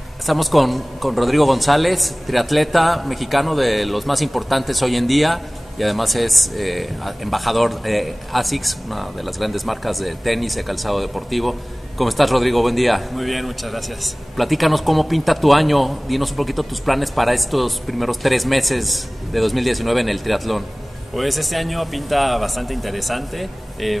Estamos con, con, Rodrigo González, triatleta mexicano de los más importantes hoy en día y además es eh, embajador de ASICS, una de las grandes marcas de tenis y calzado deportivo. ¿Cómo estás, Rodrigo? Buen día. Muy bien, muchas gracias. Platícanos cómo pinta tu año. Dinos un poquito tus planes para estos primeros tres meses de 2019 en el triatlón. Pues este año pinta bastante interesante, eh,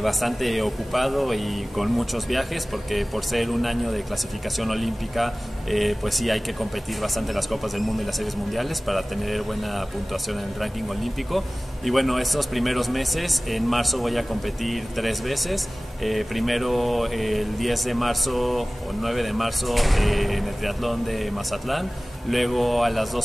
bastante ocupado y con muchos viajes, porque por ser un año de clasificación olímpica, eh, pues sí hay que competir bastante las Copas del Mundo y las Series Mundiales para tener buena puntuación en el ranking olímpico. Y bueno, estos primeros meses, en marzo voy a competir tres veces. Eh, primero el 10 de marzo o 9 de marzo en el triatlón de Mazatlán luego a las dos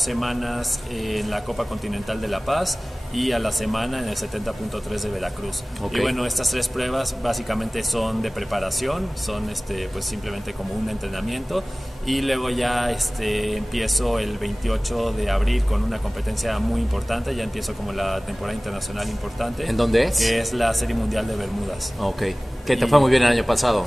semanas en la Copa Continental de La Paz y a la semana en el 70.3 de Veracruz. Okay. Y bueno, estas tres pruebas básicamente son de preparación, son este pues simplemente como un entrenamiento y luego ya este empiezo el 28 de abril con una competencia muy importante, ya empiezo como la temporada internacional importante. ¿En dónde es? Que es la Serie Mundial de Bermudas. Ok. Que te y, fue muy bien el año pasado.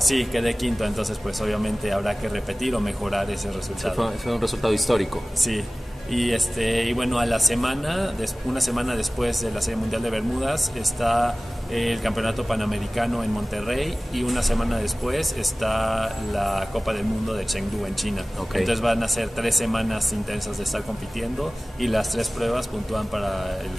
Sí, quedé quinto, entonces pues obviamente habrá que repetir o mejorar ese resultado. Fue, fue un resultado histórico. Sí, y este y bueno a la semana una semana después de la serie mundial de Bermudas está el campeonato panamericano en Monterrey y una semana después está la Copa del Mundo de Chengdu en China. Okay. entonces van a ser tres semanas intensas de estar compitiendo y las tres pruebas puntúan para el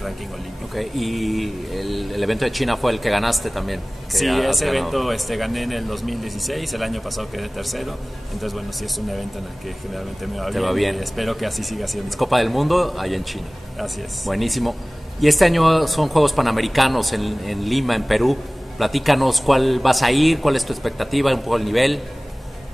ranking olímpico. Okay. y el, el, evento de China fue el que ganaste también que sí ese evento este gané en el 2016 el año pasado quedé tercero. Entonces bueno sí es un evento en el que generalmente me va, Te bien, va bien. y espero que así siga siendo. Es Copa del Mundo allá en China. Así es. Buenísimo y este año son Juegos Panamericanos en, Lima, en Perú. Platícanos cuál vas a ir, cuál es tu expectativa, un poco el nivel.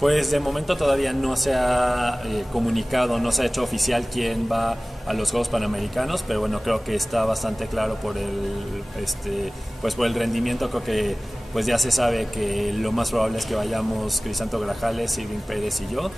Pues de momento todavía no se ha eh, comunicado, no se ha hecho oficial quién va a los Juegos Panamericanos, pero bueno, creo que está bastante claro por el, este, pues por el rendimiento, creo que pues ya se sabe que lo más probable es que vayamos Crisanto Grajales, Irving Pérez y yo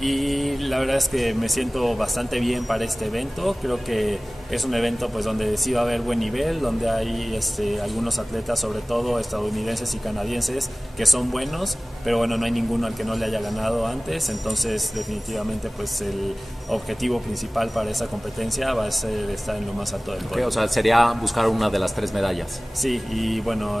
y la verdad es que me siento bastante bien para este evento. Creo que es un evento pues donde sí va a haber buen nivel, donde hay este, algunos atletas, sobre todo estadounidenses y canadienses, que son buenos, pero bueno, no hay ninguno al que no le haya ganado antes. Entonces, definitivamente, pues el objetivo principal para esa competencia va a ser estar en lo más alto del podio. Okay, o sea, sería buscar una de las tres medallas. Sí, y bueno,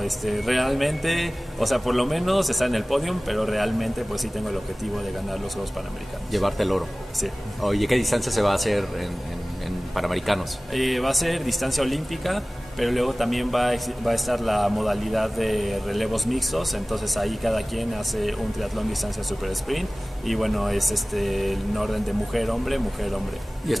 este, realmente, o sea, por lo menos estar en el podium, pero realmente, pues sí tengo el objetivo de ganar los Juegos Panamericanos. Llevarte el oro. Sí. Oye, ¿qué distancia se va a hacer en, en, en Panamericanos? Eh, va a ser distancia olímpica, pero luego también va a, va a, estar la modalidad de relevos mixtos, entonces ahí cada quien hace un triatlón distancia super sprint y bueno, es este en orden de mujer-hombre, mujer-hombre. Y es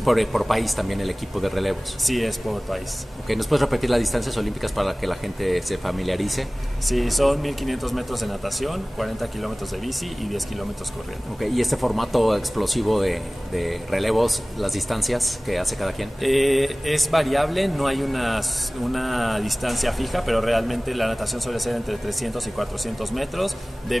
por, por país también el equipo de relevos. Sí, es por país. Ok, ¿nos puedes repetir las distancias olímpicas para que la gente se familiarice? Sí, son 1500 metros de natación, 40 kilómetros de bici y 10 kilómetros corriendo. Ok, ¿y este formato explosivo de, de, relevos, las distancias que hace cada quien? Eh, es variable, no hay unas, una distancia fija, pero realmente la natación suele ser entre 300 y 400 metros, de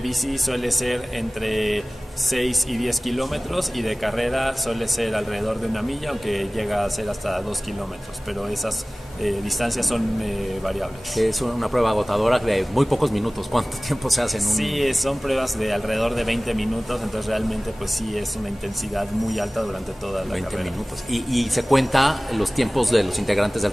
bici suele ser entre 6 y 10 kilómetros y de carrera suele ser alrededor de una milla, aunque llega a ser hasta 2 kilómetros, pero esas eh, distancias son eh, variables. Es una prueba agotadora de muy pocos minutos. ¿Cuánto tiempo se hace en un...? Sí, son pruebas de alrededor de 20 minutos, entonces realmente pues sí es una intensidad muy alta durante toda la 20 carrera. minutos. Y, y se cuenta los tiempos de los integrantes del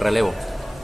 relevo.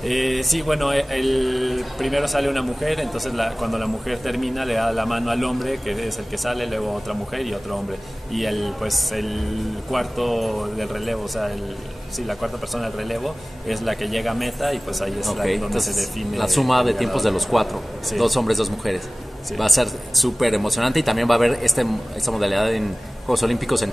Eh, sí, bueno, el primero sale una mujer, entonces la, cuando la mujer termina le da la mano al hombre, que es el que sale, luego otra mujer y otro hombre. Y el, pues, el cuarto del relevo, o sea, el, sí, la cuarta persona del relevo es la que llega a meta y pues ahí es okay, la, donde se define. La suma de tiempos de los cuatro, sí. dos hombres, dos mujeres. Sí. Va a ser súper emocionante y también va a haber este, esta modalidad en Juegos Olímpicos en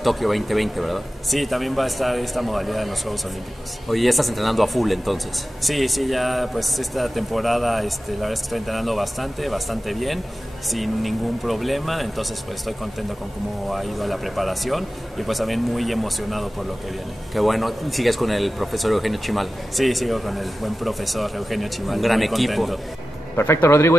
Tokio 2020, ¿verdad? Sí, también va a estar esta modalidad en los Juegos Olímpicos. Oye, ¿ya estás entrenando a full entonces? Sí, sí, ya pues esta temporada este, la verdad es que estoy entrenando bastante, bastante bien, sin ningún problema, entonces pues estoy contento con cómo ha ido la preparación y pues también muy emocionado por lo que viene. Qué bueno, ¿sigues con el profesor Eugenio Chimal? Sí, sigo con el buen profesor Eugenio Chimal. Un gran equipo. Contento. Perfecto, Rodrigo.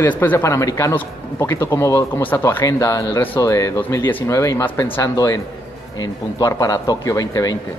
Y después de Panamericanos, un poquito cómo, cómo está tu agenda en el resto de 2019 y más pensando en, en puntuar para Tokio 2020.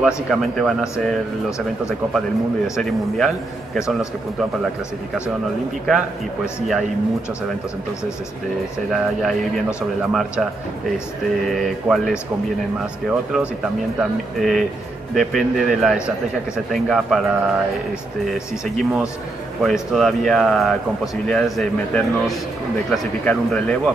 Básicamente van a ser los eventos de Copa del Mundo y de Serie Mundial, que son los que puntúan para la clasificación olímpica, y pues sí hay muchos eventos, entonces este, será ya ir viendo sobre la marcha este, cuáles convienen más que otros, y también, eh, depende de la estrategia que se tenga para este, si seguimos pues todavía con posibilidades de meternos, de clasificar un relevo a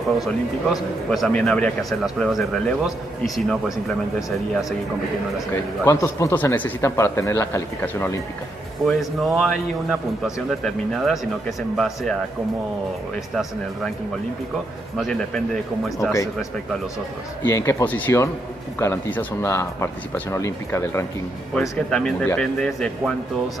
Juegos Olímpicos, pues también habría que hacer las pruebas de relevos y si no, pues simplemente sería seguir compitiendo en las okay. ¿Cuántos puntos se necesitan para tener la calificación olímpica? Pues no hay una puntuación determinada, sino que es en base a cómo estás en el ranking olímpico, más bien depende de cómo estás okay. respecto a los otros. ¿Y en qué posición garantizas una participación olímpica del ranking? Pues que también mundial? depende de cuántos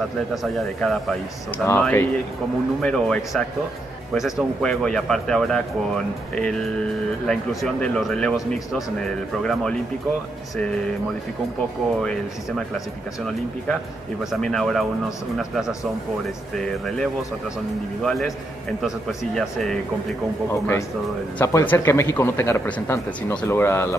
atletas haya de cada país, o sea, Ah, no ok. hay como un número exacto, pues esto es un juego y aparte ahora con el- la inclusión de los relevos mixtos en el programa olímpico se modificó un poco el sistema de clasificación olímpica y pues también ahora unos, unas plazas son por este relevos, otras son individuales, entonces pues sí ya se complicó un poco más todo el O sea, puede ser que México no tenga representantes si no se logra la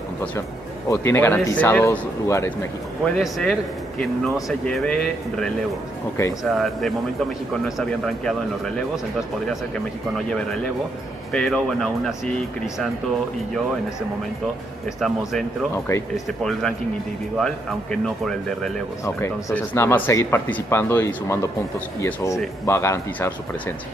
puntuación. O tiene garantizados lugares México. Puede ser que no se lleve relevos. Ok. O sea, de momento México no está bien rankeado en los relevos, entonces podría ser que México no lleve relevo, pero bueno, aún así Crisanto y yo en este momento estamos dentro Ok. este, por el ranking individual, aunque no por el de relevos. Ok, entonces, nada pues, más seguir participando y sumando puntos y eso Sí. va a garantizar su presencia.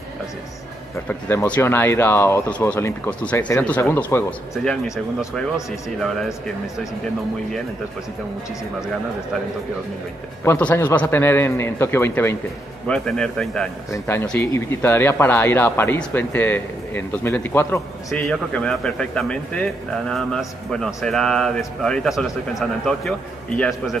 Así es. Perfecto. ¿Te emociona ir a otros Juegos Olímpicos? ¿Tú, se- ¿Serían Sí, tus claro. segundos Juegos? Serían mis segundos juegos y sí, la verdad es que me estoy sintiendo muy bien, entonces pues sí tengo muchísimas ganas de estar en Tokio 2020. ¿Cuántos años vas a tener en, en Tokio 2020? Voy a tener 30 años. 30 años. ¿Y, y- y te daría para ir a París 20, en 2024? Sí, yo creo que me da perfectamente. Nada más, bueno, será. Ahorita solo estoy pensando en Tokio y ya después de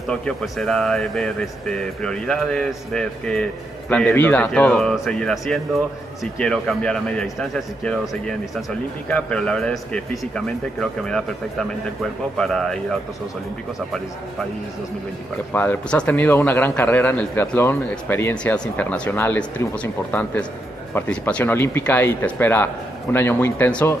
Tokio, pues será ver este, prioridades, ver qué. Plan qué de lo vida, que quiero todo. seguir haciendo, si quiero cambiar a media distancia, si quiero seguir en distancia olímpica, pero la verdad es que físicamente creo que me da perfectamente el cuerpo para ir a otros Juegos Olímpicos a París, París Qué 2024. padre. Pues has tenido una gran carrera en el triatlón, experiencias internacionales, triunfos importantes, participación olímpica y te espera un año muy intenso,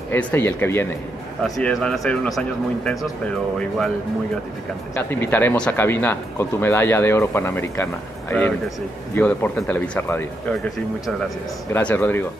este y el que viene. Así es, van a ser unos años muy intensos, pero igual muy gratificantes. Ya te invitaremos a cabina con tu medalla de oro panamericana. Ahí Claro en que sí. Bio Deporte en Televisa Radio. Creo que sí, muchas gracias. Gracias, Rodrigo.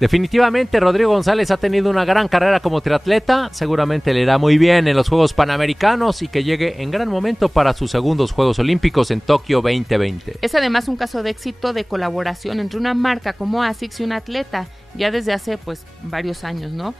Definitivamente Rodrigo González ha tenido una gran carrera como triatleta, seguramente le irá muy bien en los Juegos Panamericanos y que llegue en gran momento para sus segundos Juegos Olímpicos en Tokio 2020. Es además un caso de éxito de colaboración entre una marca como ASICS y un atleta, ya desde hace pues varios años, ¿no?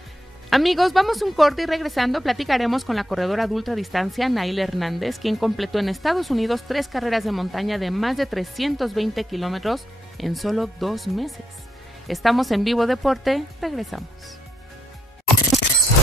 Amigos, vamos un corte y regresando platicaremos con la corredora de ultradistancia Naila Hernández, quien completó en Estados Unidos tres carreras de montaña de más de 320 kilómetros en solo dos meses. Estamos en Vivo Deporte, regresamos.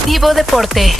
Vivo Deporte.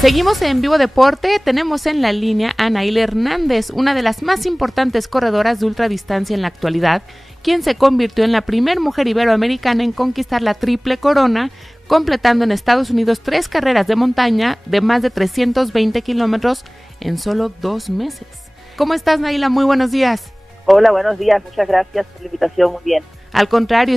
Seguimos en Vivo Deporte, tenemos en la línea a Naila Hernández, una de las más importantes corredoras de ultradistancia en la actualidad, quien se convirtió en la primera mujer iberoamericana en conquistar la triple corona, completando en Estados Unidos tres carreras de montaña de más de 320 kilómetros en solo dos meses. ¿Cómo estás, Naila? Muy buenos días. Hola, buenos días. Muchas gracias por la invitación. Muy bien. Al contrario,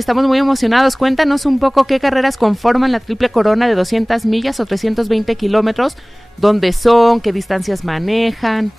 estamos muy emocionados. Cuéntanos un poco qué carreras conforman la triple corona de 200 millas o 320 kilómetros, dónde son, qué distancias manejan.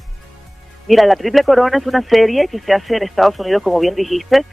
Mira, la Triple Corona es una serie que se hace en Estados Unidos, como bien dijiste,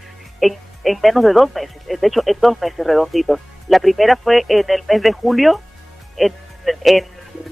en, en menos de dos meses, eh, de hecho en dos meses redonditos. La primera fue en el mes de julio, en,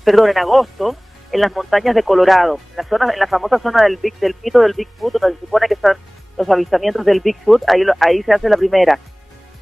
perdón, en agosto, en las montañas de Colorado, en la zona, en la famosa zona del Big, del mito del Bigfoot, donde se supone que están los avistamientos del Bigfoot, ahí, ahí se hace la primera,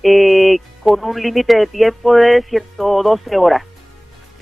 eh, con un límite de tiempo de 112 horas.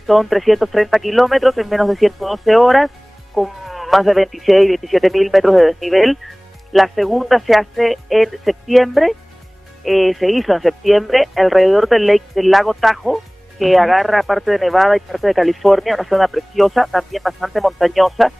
Son 330 kilómetros en menos de 112 horas, con más de 26, 27 mil metros de desnivel. La segunda se hace en septiembre, eh, se hizo en septiembre alrededor del, lake, del lago Tajo, que agarra parte de Nevada y parte de California, una zona preciosa, también bastante montañosa.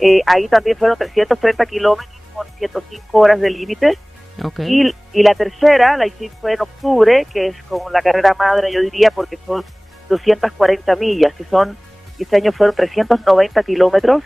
Eh, ahí también fueron 330 kilómetros con 105 horas de límite. Y, y, la tercera la hicimos fue en octubre, que es como la carrera madre, yo diría, porque son 240 millas, que son, este año fueron 390 kilómetros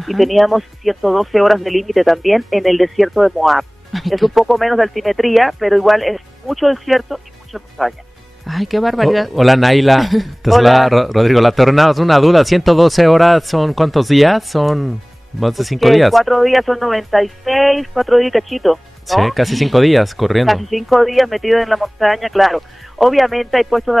y teníamos 112 horas de límite también en el desierto de Moab. es un poco menos de altimetría, pero igual es mucho desierto y mucha montaña. Ay, qué barbaridad. hola, Naila. hola. Rodrigo, la tornada es una duda. 112 horas son cuántos días? Son más de cinco días. Cuatro días son 96, cuatro días cachito. Sí, casi cinco días corriendo. Casi cinco días metido en la montaña, claro. Obviamente hay puestos de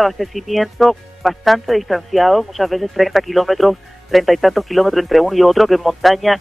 abastecimiento bastante distanciados, muchas veces 30 kilómetros treinta y tantos kilómetros entre uno y otro, que en montaña,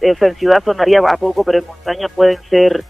eh, en ciudad sonaría a poco, pero en montaña pueden ser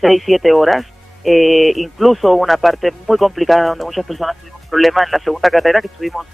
seis, siete horas. Eh, incluso una parte muy complicada donde muchas personas tuvimos problemas en la segunda carrera, que estuvimos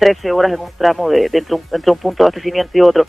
13 horas en un tramo de, entre, un, entre un punto de abastecimiento y otro.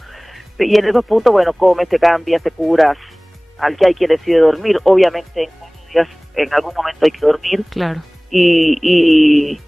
Y en esos puntos, bueno, comes, te cambias, te curas, al que hay que decide dormir. Obviamente en días, en algún momento hay que dormir. Claro. Y, y,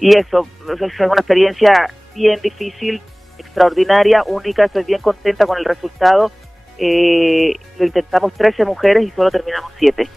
y eso, es una experiencia bien difícil, extraordinaria, única, estoy bien contenta con el resultado. Eh, lo intentamos 13 mujeres y solo terminamos 7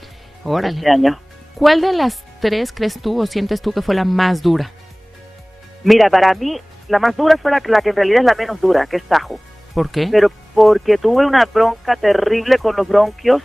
Órale. este año. ¿Cuál de las tres crees tú o sientes tú que fue la más dura? Mira, para mí la más dura fue la, la que en realidad es la menos dura, que es Tajo. ¿Por qué? Pero porque tuve una bronca terrible con los bronquios.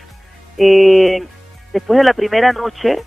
Eh, después de la primera noche,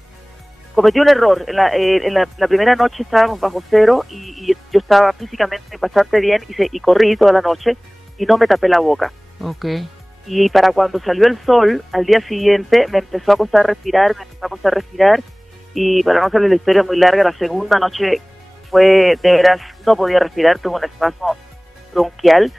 cometí un error. En, la, eh, en la, primera noche estábamos bajo cero y, yo estaba físicamente bastante bien y, se, y corrí toda la noche y no me tapé la boca. Okay. Y para cuando salió el sol, al día siguiente me empezó a costar respirar, me empezó a costar respirar y para no salir la historia muy larga, la segunda noche fue de veras, no podía respirar, tuve un espasmo bronquial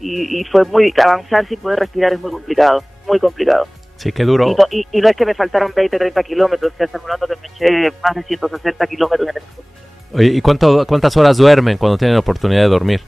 y, y fue muy, avanzar sin poder respirar es muy complicado, muy complicado. Sí, qué duro. Y, no es que me faltaron 20, 30 kilómetros, hasta hablando que me eché más de 160 kilómetros en ¿y cuánto, cuántas horas duermen cuando tienen la oportunidad de dormir?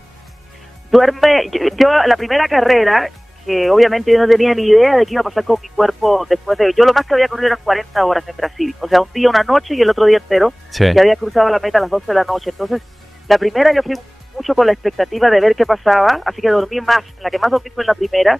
Duerme, yo, la primera carrera, que obviamente yo no tenía ni idea de qué iba a pasar con mi cuerpo después de... Yo lo más que había corrido eran 40 horas en Brasil, o sea, un día, una noche y el otro día entero, sí. y había cruzado la meta a las 12 de la noche. Entonces, la primera yo fui mucho con la expectativa de ver qué pasaba, así que dormí más, la que más dormí fue en la primera,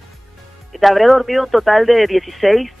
habré dormido un total de 16,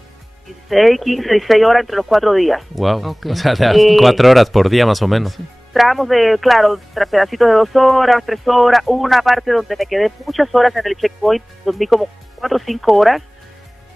16, 15, 16 horas entre los cuatro días. Wow. O sea, de cuatro horas por día más o menos. Tramos de, claro, pedacitos de dos horas, tres horas, una parte donde me quedé muchas horas en el checkpoint, dormí como cuatro o cinco horas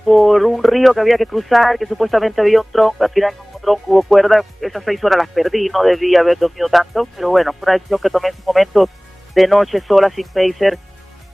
por un río que había que cruzar, que supuestamente había un tronco, al final como tronco hubo cuerda, esas seis horas las perdí, no debía haber dormido tanto, pero bueno, fue una decisión que tomé en su momento de noche sola, sin pacer,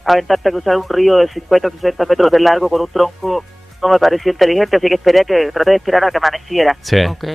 aventarte a cruzar un río de 50 60 metros de largo con un tronco no me pareció inteligente, así que esperé que traté de esperar a que amaneciera.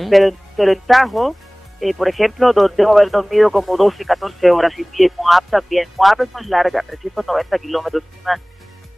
Pero, pero en Tajo, eh, por ejemplo, debo haber dormido como 12, 14 horas y bien, Moab también. Moab es más larga, 390 kilómetros, es una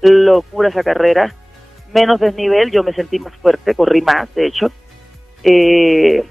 locura esa carrera. Menos desnivel, yo me sentí más fuerte, corrí más, de hecho. Eh,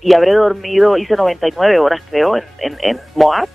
y habré dormido, hice 99 horas creo en, en, en Moab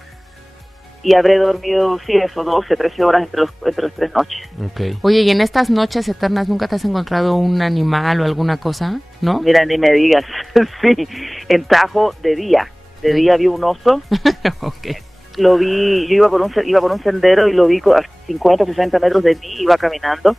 y habré dormido, sí, eso, 12, 13 horas entre, los, entre las tres noches. Okay. Oye, ¿y en estas noches eternas nunca te has encontrado un animal o alguna cosa, no? Mira, ni me digas, sí, en Tajo de día, de día vi un oso. okay. Lo vi, yo iba por un iba por un sendero y lo vi a 50, 60 metros de mí, iba caminando.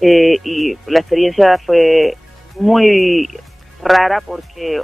Eh, y la experiencia fue muy rara porque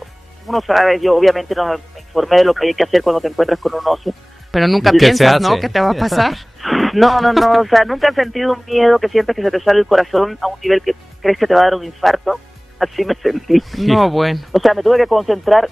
uno sabe, yo obviamente no me informé de lo que hay que hacer cuando te encuentras con un oso pero nunca piensas, ¿no? ¿Qué te va a pasar? No, no, no, o sea, nunca has sentido un miedo que sientes que se te sale el corazón a un nivel que crees que te va a dar un infarto. Así me sentí. No, bueno. O sea, me tuve que concentrar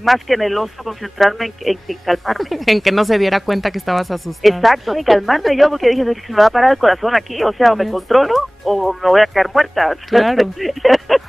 más que en el oso, concentrarme en, en, calmarme. en que no se diera cuenta que estabas asustada. Exacto, y calmarme yo porque dije, se me va a parar el corazón aquí, o sea, o me controlo o me voy a caer muerta. Claro.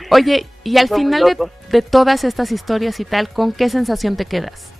Oye, y al final de, de todas estas historias y tal, ¿con qué sensación te quedas?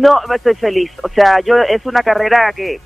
No, estoy feliz. O sea, yo es una carrera que,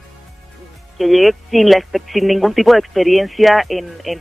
que llegué sin, la, sin ningún tipo de experiencia en, en,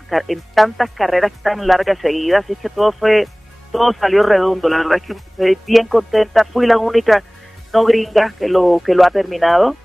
tantas carreras tan largas seguidas. Así que todo fue, todo salió redondo. La verdad es que estoy bien contenta. Fui la única no gringa que lo, que lo ha terminado.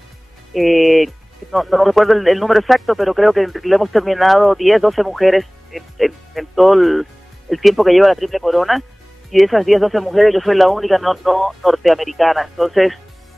Eh, no, no recuerdo el, número exacto, pero creo que lo hemos terminado 10, 12 mujeres en, todo el, el tiempo que lleva la Triple Corona y de esas 10, 12 mujeres yo soy la única no, no norteamericana. Entonces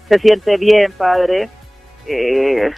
se siente bien, padre, eh,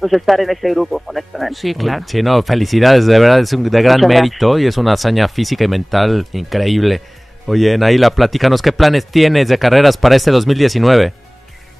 pues estar en ese grupo, honestamente. Sí, claro. Sí, no, felicidades, de verdad es un, de gran mérito y es una hazaña física y mental increíble. Oye, Naila, platícanos, ¿qué planes tienes de carreras para este 2019?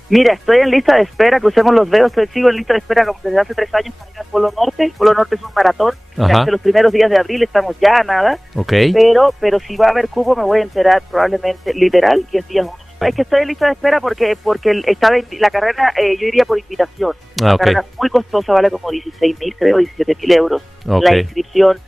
Mira, estoy en lista de espera, crucemos los dedos, estoy, sigo en lista de espera como desde hace tres años para ir al Polo Norte. Polo Norte es un maratón, hace los primeros días de abril estamos ya a nada. Okay. Pero, pero si va a haber cubo me voy a enterar probablemente literal 10 días es que estoy en lista de espera porque porque estaba la carrera eh, yo iría por invitación. Ah, la carrera muy costosa, vale como 16 mil, creo, 17 mil euros la inscripción.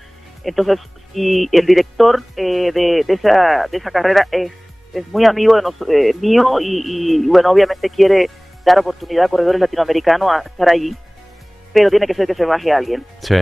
Entonces, y el director eh, de, de, esa, de esa carrera es es muy amigo de nos, eh, mío y, bueno, obviamente quiere dar oportunidad a corredores latinoamericanos a estar allí, pero tiene que ser que se baje alguien. Sí,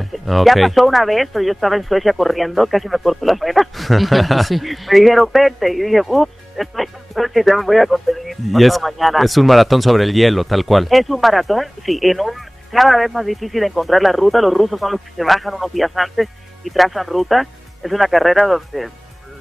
Ya pasó una vez, yo estaba en Suecia corriendo, casi me corto la venas. Me dijeron, vente, y dije, ups, estoy en Suecia te voy a conseguir y es, mañana. Es un maratón sobre el hielo, tal cual. Es un maratón, sí, en un cada vez más difícil encontrar la ruta, los rusos son los que se bajan unos días antes y trazan ruta, es una carrera donde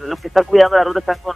los que están cuidando la ruta están con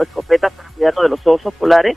escopetas para cuidarnos de los osos polares,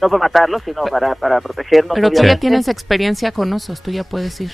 no para matarlos, sino para, para protegernos. Pero tú ya tienes experiencia con osos, tú ya puedes ir.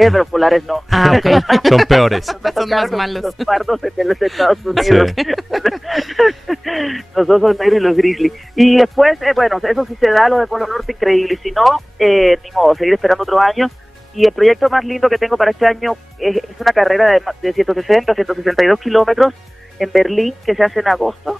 Eh, pero polares no. Ah, ok. Son peores. Son más malos. Los, pardos de los Estados Unidos. los osos negros y los grizzly. Y después, eh, bueno, eso sí se da, lo de Polo Norte, increíble. Y si no, eh, ni modo, seguir esperando otro año. Y el proyecto más lindo que tengo para este año es, es una carrera de, de 160, 162 kilómetros en Berlín que se hace en agosto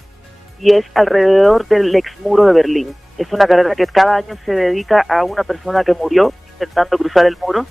y es alrededor del ex muro de Berlín. Es una carrera que cada año se dedica a una persona que murió intentando cruzar el muro.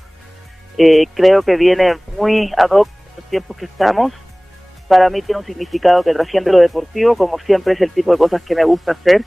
Eh, creo que viene muy ad hoc en los tiempos que estamos. Para mí tiene un significado que trasciende lo deportivo, como siempre es el tipo de cosas que me gusta hacer.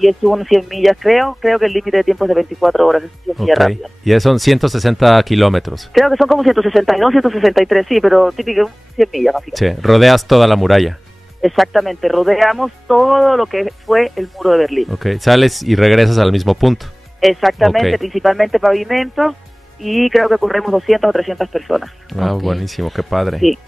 Y es un 100 millas, creo. Creo que el límite de tiempo es de 24 horas, es 100 millas rápidas. Y son 160 kilómetros. Creo que son como 162, 163, sí, pero típico 100 millas, básicamente. Sí, rodeas toda la muralla. Exactamente, rodeamos todo lo que fue el muro de Berlín. Ok, sales y regresas al mismo punto. Exactamente, principalmente pavimento y creo que corremos 200 o 300 personas. Ah, buenísimo, qué padre. Sí,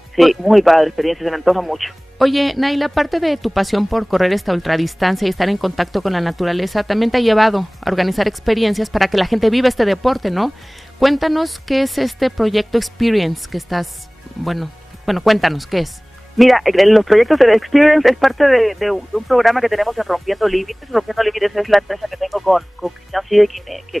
sí, muy padre experiencia, se me antoja mucho. Oye, Naila, aparte de tu pasión por correr esta ultradistancia y estar en contacto con la naturaleza, también te ha llevado a organizar experiencias para que la gente viva este deporte, ¿no? Cuéntanos qué es este proyecto Experience que estás, bueno, bueno, cuéntanos qué es. Mira, los proyectos de Experience es parte de, un programa que tenemos en Rompiendo Límites. Rompiendo Límites es la empresa que tengo con, con Cristian Cide, que,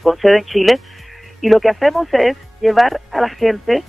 con sede en Chile. Y lo que hacemos es llevar a la gente,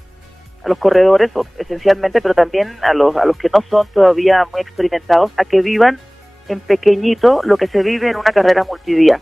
a los corredores esencialmente, pero también a los, a los que no son todavía muy experimentados, a que vivan en pequeñito lo que se vive en una carrera multidía.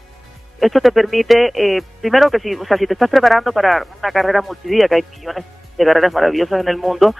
Esto te permite, eh, primero que si, o sea, si te estás preparando para una carrera multidía, que hay millones de carreras maravillosas en el mundo,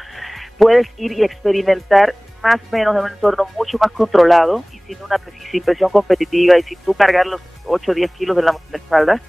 puedes ir y experimentar más o menos en un entorno mucho más controlado y sin una sin presión competitiva y sin tú cargar los 8 o 10 kilos de la, espalda,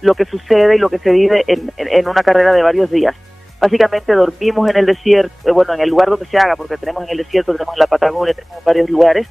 lo que sucede y lo que se vive en, en, una carrera de varios días. Básicamente dormimos en el desierto, eh, bueno, en el lugar donde se haga, porque tenemos en el desierto, tenemos en la Patagonia, tenemos en varios lugares,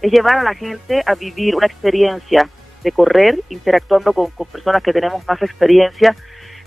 es llevar a la gente a vivir una experiencia de correr, interactuando con, con personas que tenemos más experiencia,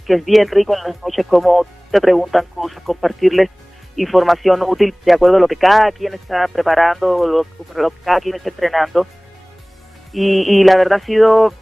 que es bien rico en las noches como te preguntan cosas, compartirles información útil de acuerdo a lo que cada quien está preparando, lo, lo que cada quien está entrenando. Y, y la verdad ha sido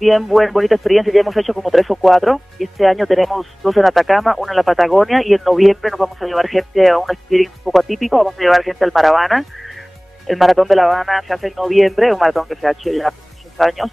bien buen, bonita experiencia, ya hemos hecho como tres o cuatro, y este año tenemos dos en Atacama, una en la Patagonia, y en noviembre nos vamos a llevar gente a un experience un poco atípico, vamos a llevar gente al Maravana. El Maratón de La Habana se hace en noviembre, un maratón que se ha hecho ya muchos años,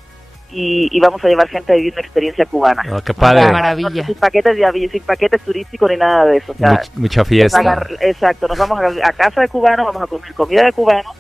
y, y vamos a llevar gente a vivir una experiencia cubana. Oh, qué padre. Ah, maravilla. sin paquetes de avión, sin paquetes turísticos ni nada de eso. O sea, Much- mucha fiesta. agar- exacto, nos vamos a, a casa de cubanos, vamos a comer comida de cubanos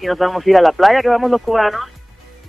y nos vamos a ir a la playa que vamos los cubanos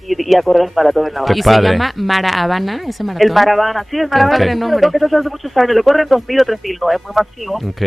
y, y a correr el maratón en La Habana. Y padre. se llama Mara Habana, ese maratón. El Maravana, sí, el Maravana nombre. maratón que hace hace muchos años, lo corren 2.000 o 3.000, no es muy masivo. Ok.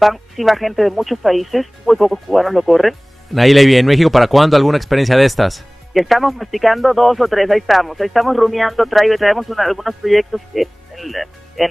Van, sí va gente de muchos países, muy pocos cubanos lo corren. Naila, ¿y en México para cuándo alguna experiencia de estas? Ya estamos masticando dos o tres, ahí estamos, ahí estamos rumiando, traigo, traemos una- algunos proyectos en,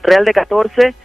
Real de 14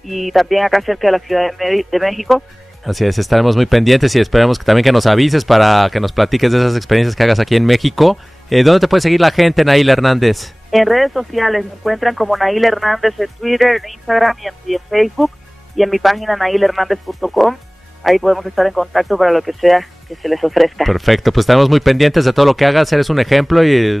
y también acá cerca de la Ciudad de, Medi- de México. Así es, estaremos muy pendientes y esperemos que también que nos avises para que nos platiques de esas experiencias que hagas aquí en México. Eh, ¿Dónde te puede seguir la gente, Naila Hernández? En redes sociales me encuentran como Nail Hernández en Twitter, en Instagram y en, y en Facebook y en mi página nailhernández.com. Ahí podemos estar en contacto para lo que sea que se les ofrezca. Perfecto, pues estaremos muy pendientes de todo lo que hagas. Eres un ejemplo y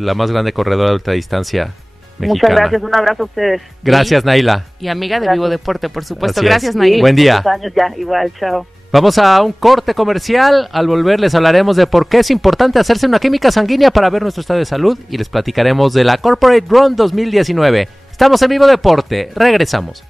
la más grande corredora de ultradistancia mexicana. Muchas gracias, un abrazo a ustedes. Gracias, Naila. Y amiga de Gracias. Vivo Deporte, por supuesto. Así. Gracias, Sí, Nail. Buen día. años ya, igual, chao. Vamos a un corte comercial. Al volver les hablaremos de por qué es importante hacerse una química sanguínea para ver nuestro estado de salud y les platicaremos de la Corporate Run 2019. Estamos en Vivo Deporte. Regresamos.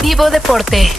Vivo Deporte.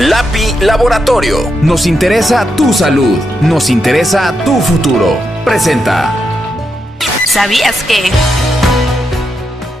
Lapi Laboratorio. Nos interesa tu salud. Nos interesa tu futuro. Presenta. ¿Sabías que?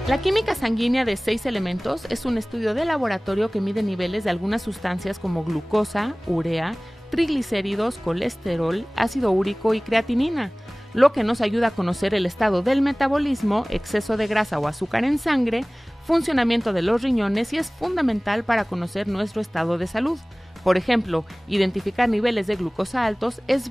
La química sanguínea de seis elementos es un estudio de laboratorio que mide niveles de algunas sustancias como glucosa, urea, triglicéridos, colesterol, ácido úrico y creatinina, lo que nos ayuda a conocer el estado del metabolismo, exceso de grasa o azúcar en sangre, funcionamiento de los riñones y es fundamental para conocer nuestro estado de salud. Por ejemplo, identificar niveles de glucosa altos es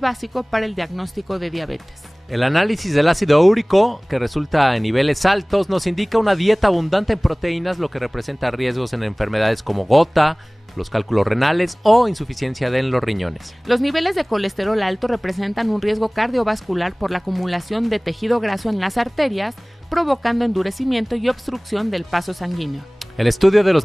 básico para el diagnóstico de diabetes. El análisis del ácido úrico, que resulta en niveles altos, nos indica una dieta abundante en proteínas, lo que representa riesgos en enfermedades como gota, los cálculos renales o insuficiencia de en los riñones. Los niveles de colesterol alto representan un riesgo cardiovascular por la acumulación de tejido graso en las arterias, provocando endurecimiento y obstrucción del paso sanguíneo. El estudio de los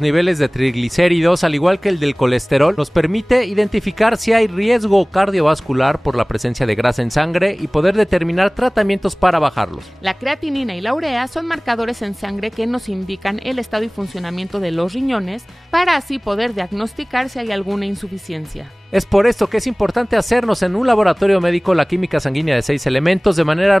niveles de triglicéridos, al igual que el del colesterol, nos permite identificar si hay riesgo cardiovascular por la presencia de grasa en sangre y poder determinar tratamientos para bajarlos. La creatinina y la urea son marcadores en sangre que nos indican el estado y funcionamiento de los riñones para así poder diagnosticar si hay alguna insuficiencia. Es por esto que es importante hacernos en un laboratorio médico la química sanguínea de seis elementos de manera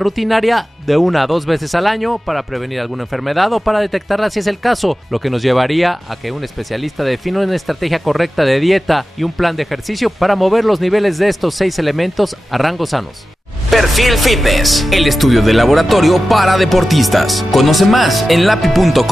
rutinaria de una a dos veces al año para prevenir alguna enfermedad o para detectarla si es el caso, lo que nos llevaría a que un especialista defina una estrategia correcta de dieta y un plan de ejercicio para mover los niveles de estos seis elementos a rangos sanos. Perfil Fitness, el estudio de laboratorio para deportistas. Conoce más en lapi.com.mx.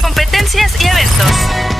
Competencias y eventos.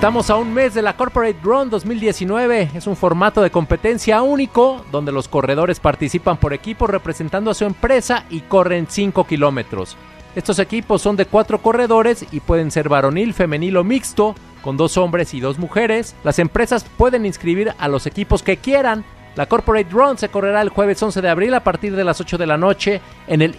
Estamos a un mes de la Corporate Run 2019. Es un formato de competencia único donde los corredores participan por equipos representando a su empresa y corren 5 kilómetros. Estos equipos son de cuatro corredores y pueden ser varonil, femenil o mixto, con dos hombres y dos mujeres. Las empresas pueden inscribir a los equipos que quieran. La Corporate Run se correrá el jueves 11 de abril a partir de las 8 de la noche en el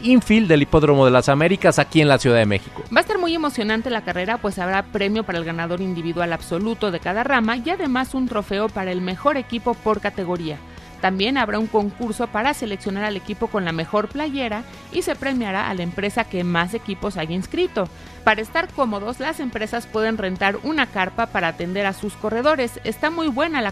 infield del Hipódromo de las Américas aquí en la Ciudad de México. Va a estar muy emocionante la carrera, pues habrá premio para el ganador individual absoluto de cada rama y además un trofeo para el mejor equipo por categoría. También habrá un concurso para seleccionar al equipo con la mejor playera y se premiará a la empresa que más equipos haya inscrito. Para estar cómodos, las empresas pueden rentar una carpa para atender a sus corredores. Está muy buena la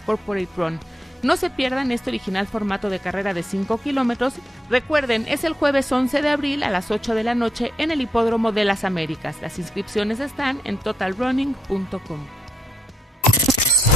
Corporate Run. No se pierdan este original formato de carrera de 5 kilómetros. Recuerden, es el jueves 11 de abril a las 8 de la noche en el Hipódromo de las Américas. Las inscripciones están en totalrunning.com.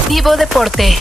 Vivo Deporte.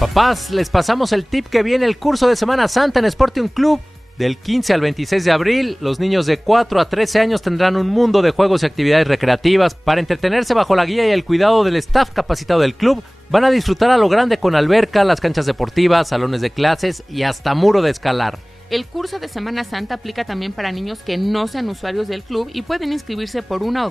Papás, les pasamos el tip que viene el curso de Semana Santa en Sporting Club Del 15 al 26 de abril, los niños de 4 a 13 años tendrán un mundo de juegos y actividades recreativas para entretenerse bajo la guía y el cuidado del staff capacitado del club. Van a disfrutar a lo grande con alberca, las canchas deportivas, salones de clases y hasta muro de escalar. El curso de Semana Santa aplica también para niños que no sean usuarios del club y pueden inscribirse por una o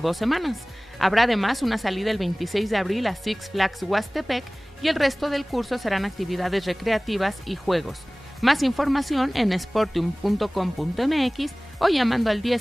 dos semanas. Habrá además una salida el 26 de abril a Six Flags Huastepec y el resto del curso serán actividades recreativas y juegos. Más información en sportium.com.mx o llamando al 1000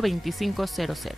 2500.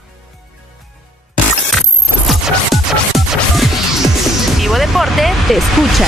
Vivo Deporte te escucha.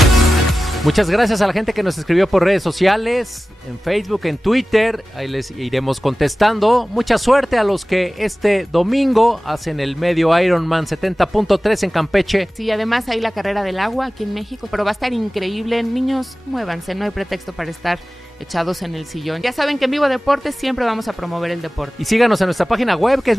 Muchas gracias a la gente que nos escribió por redes sociales, en Facebook, en Twitter. Ahí les iremos contestando. Mucha suerte a los que este domingo hacen el medio Ironman 70.3 en Campeche. Sí, además hay la carrera del agua aquí en México, pero va a estar increíble. Niños, muévanse, no hay pretexto para estar echados en el sillón. Ya saben que en Vivo Deportes siempre vamos a promover el deporte. Y síganos en nuestra página web que es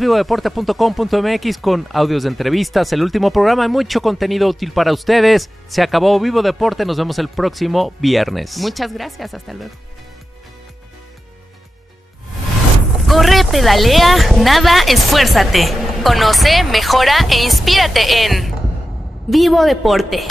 vivodeporte.com.mx con audios de entrevistas, el último programa y mucho contenido útil para ustedes. Se acabó Vivo Deporte, nos vemos el próximo viernes. Muchas gracias, hasta luego. Corre, pedalea, nada, esfuérzate. Conoce, mejora e inspírate en Vivo Deporte.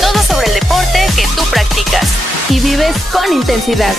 Todo sobre el deporte que tú practicas y vives con intensidad.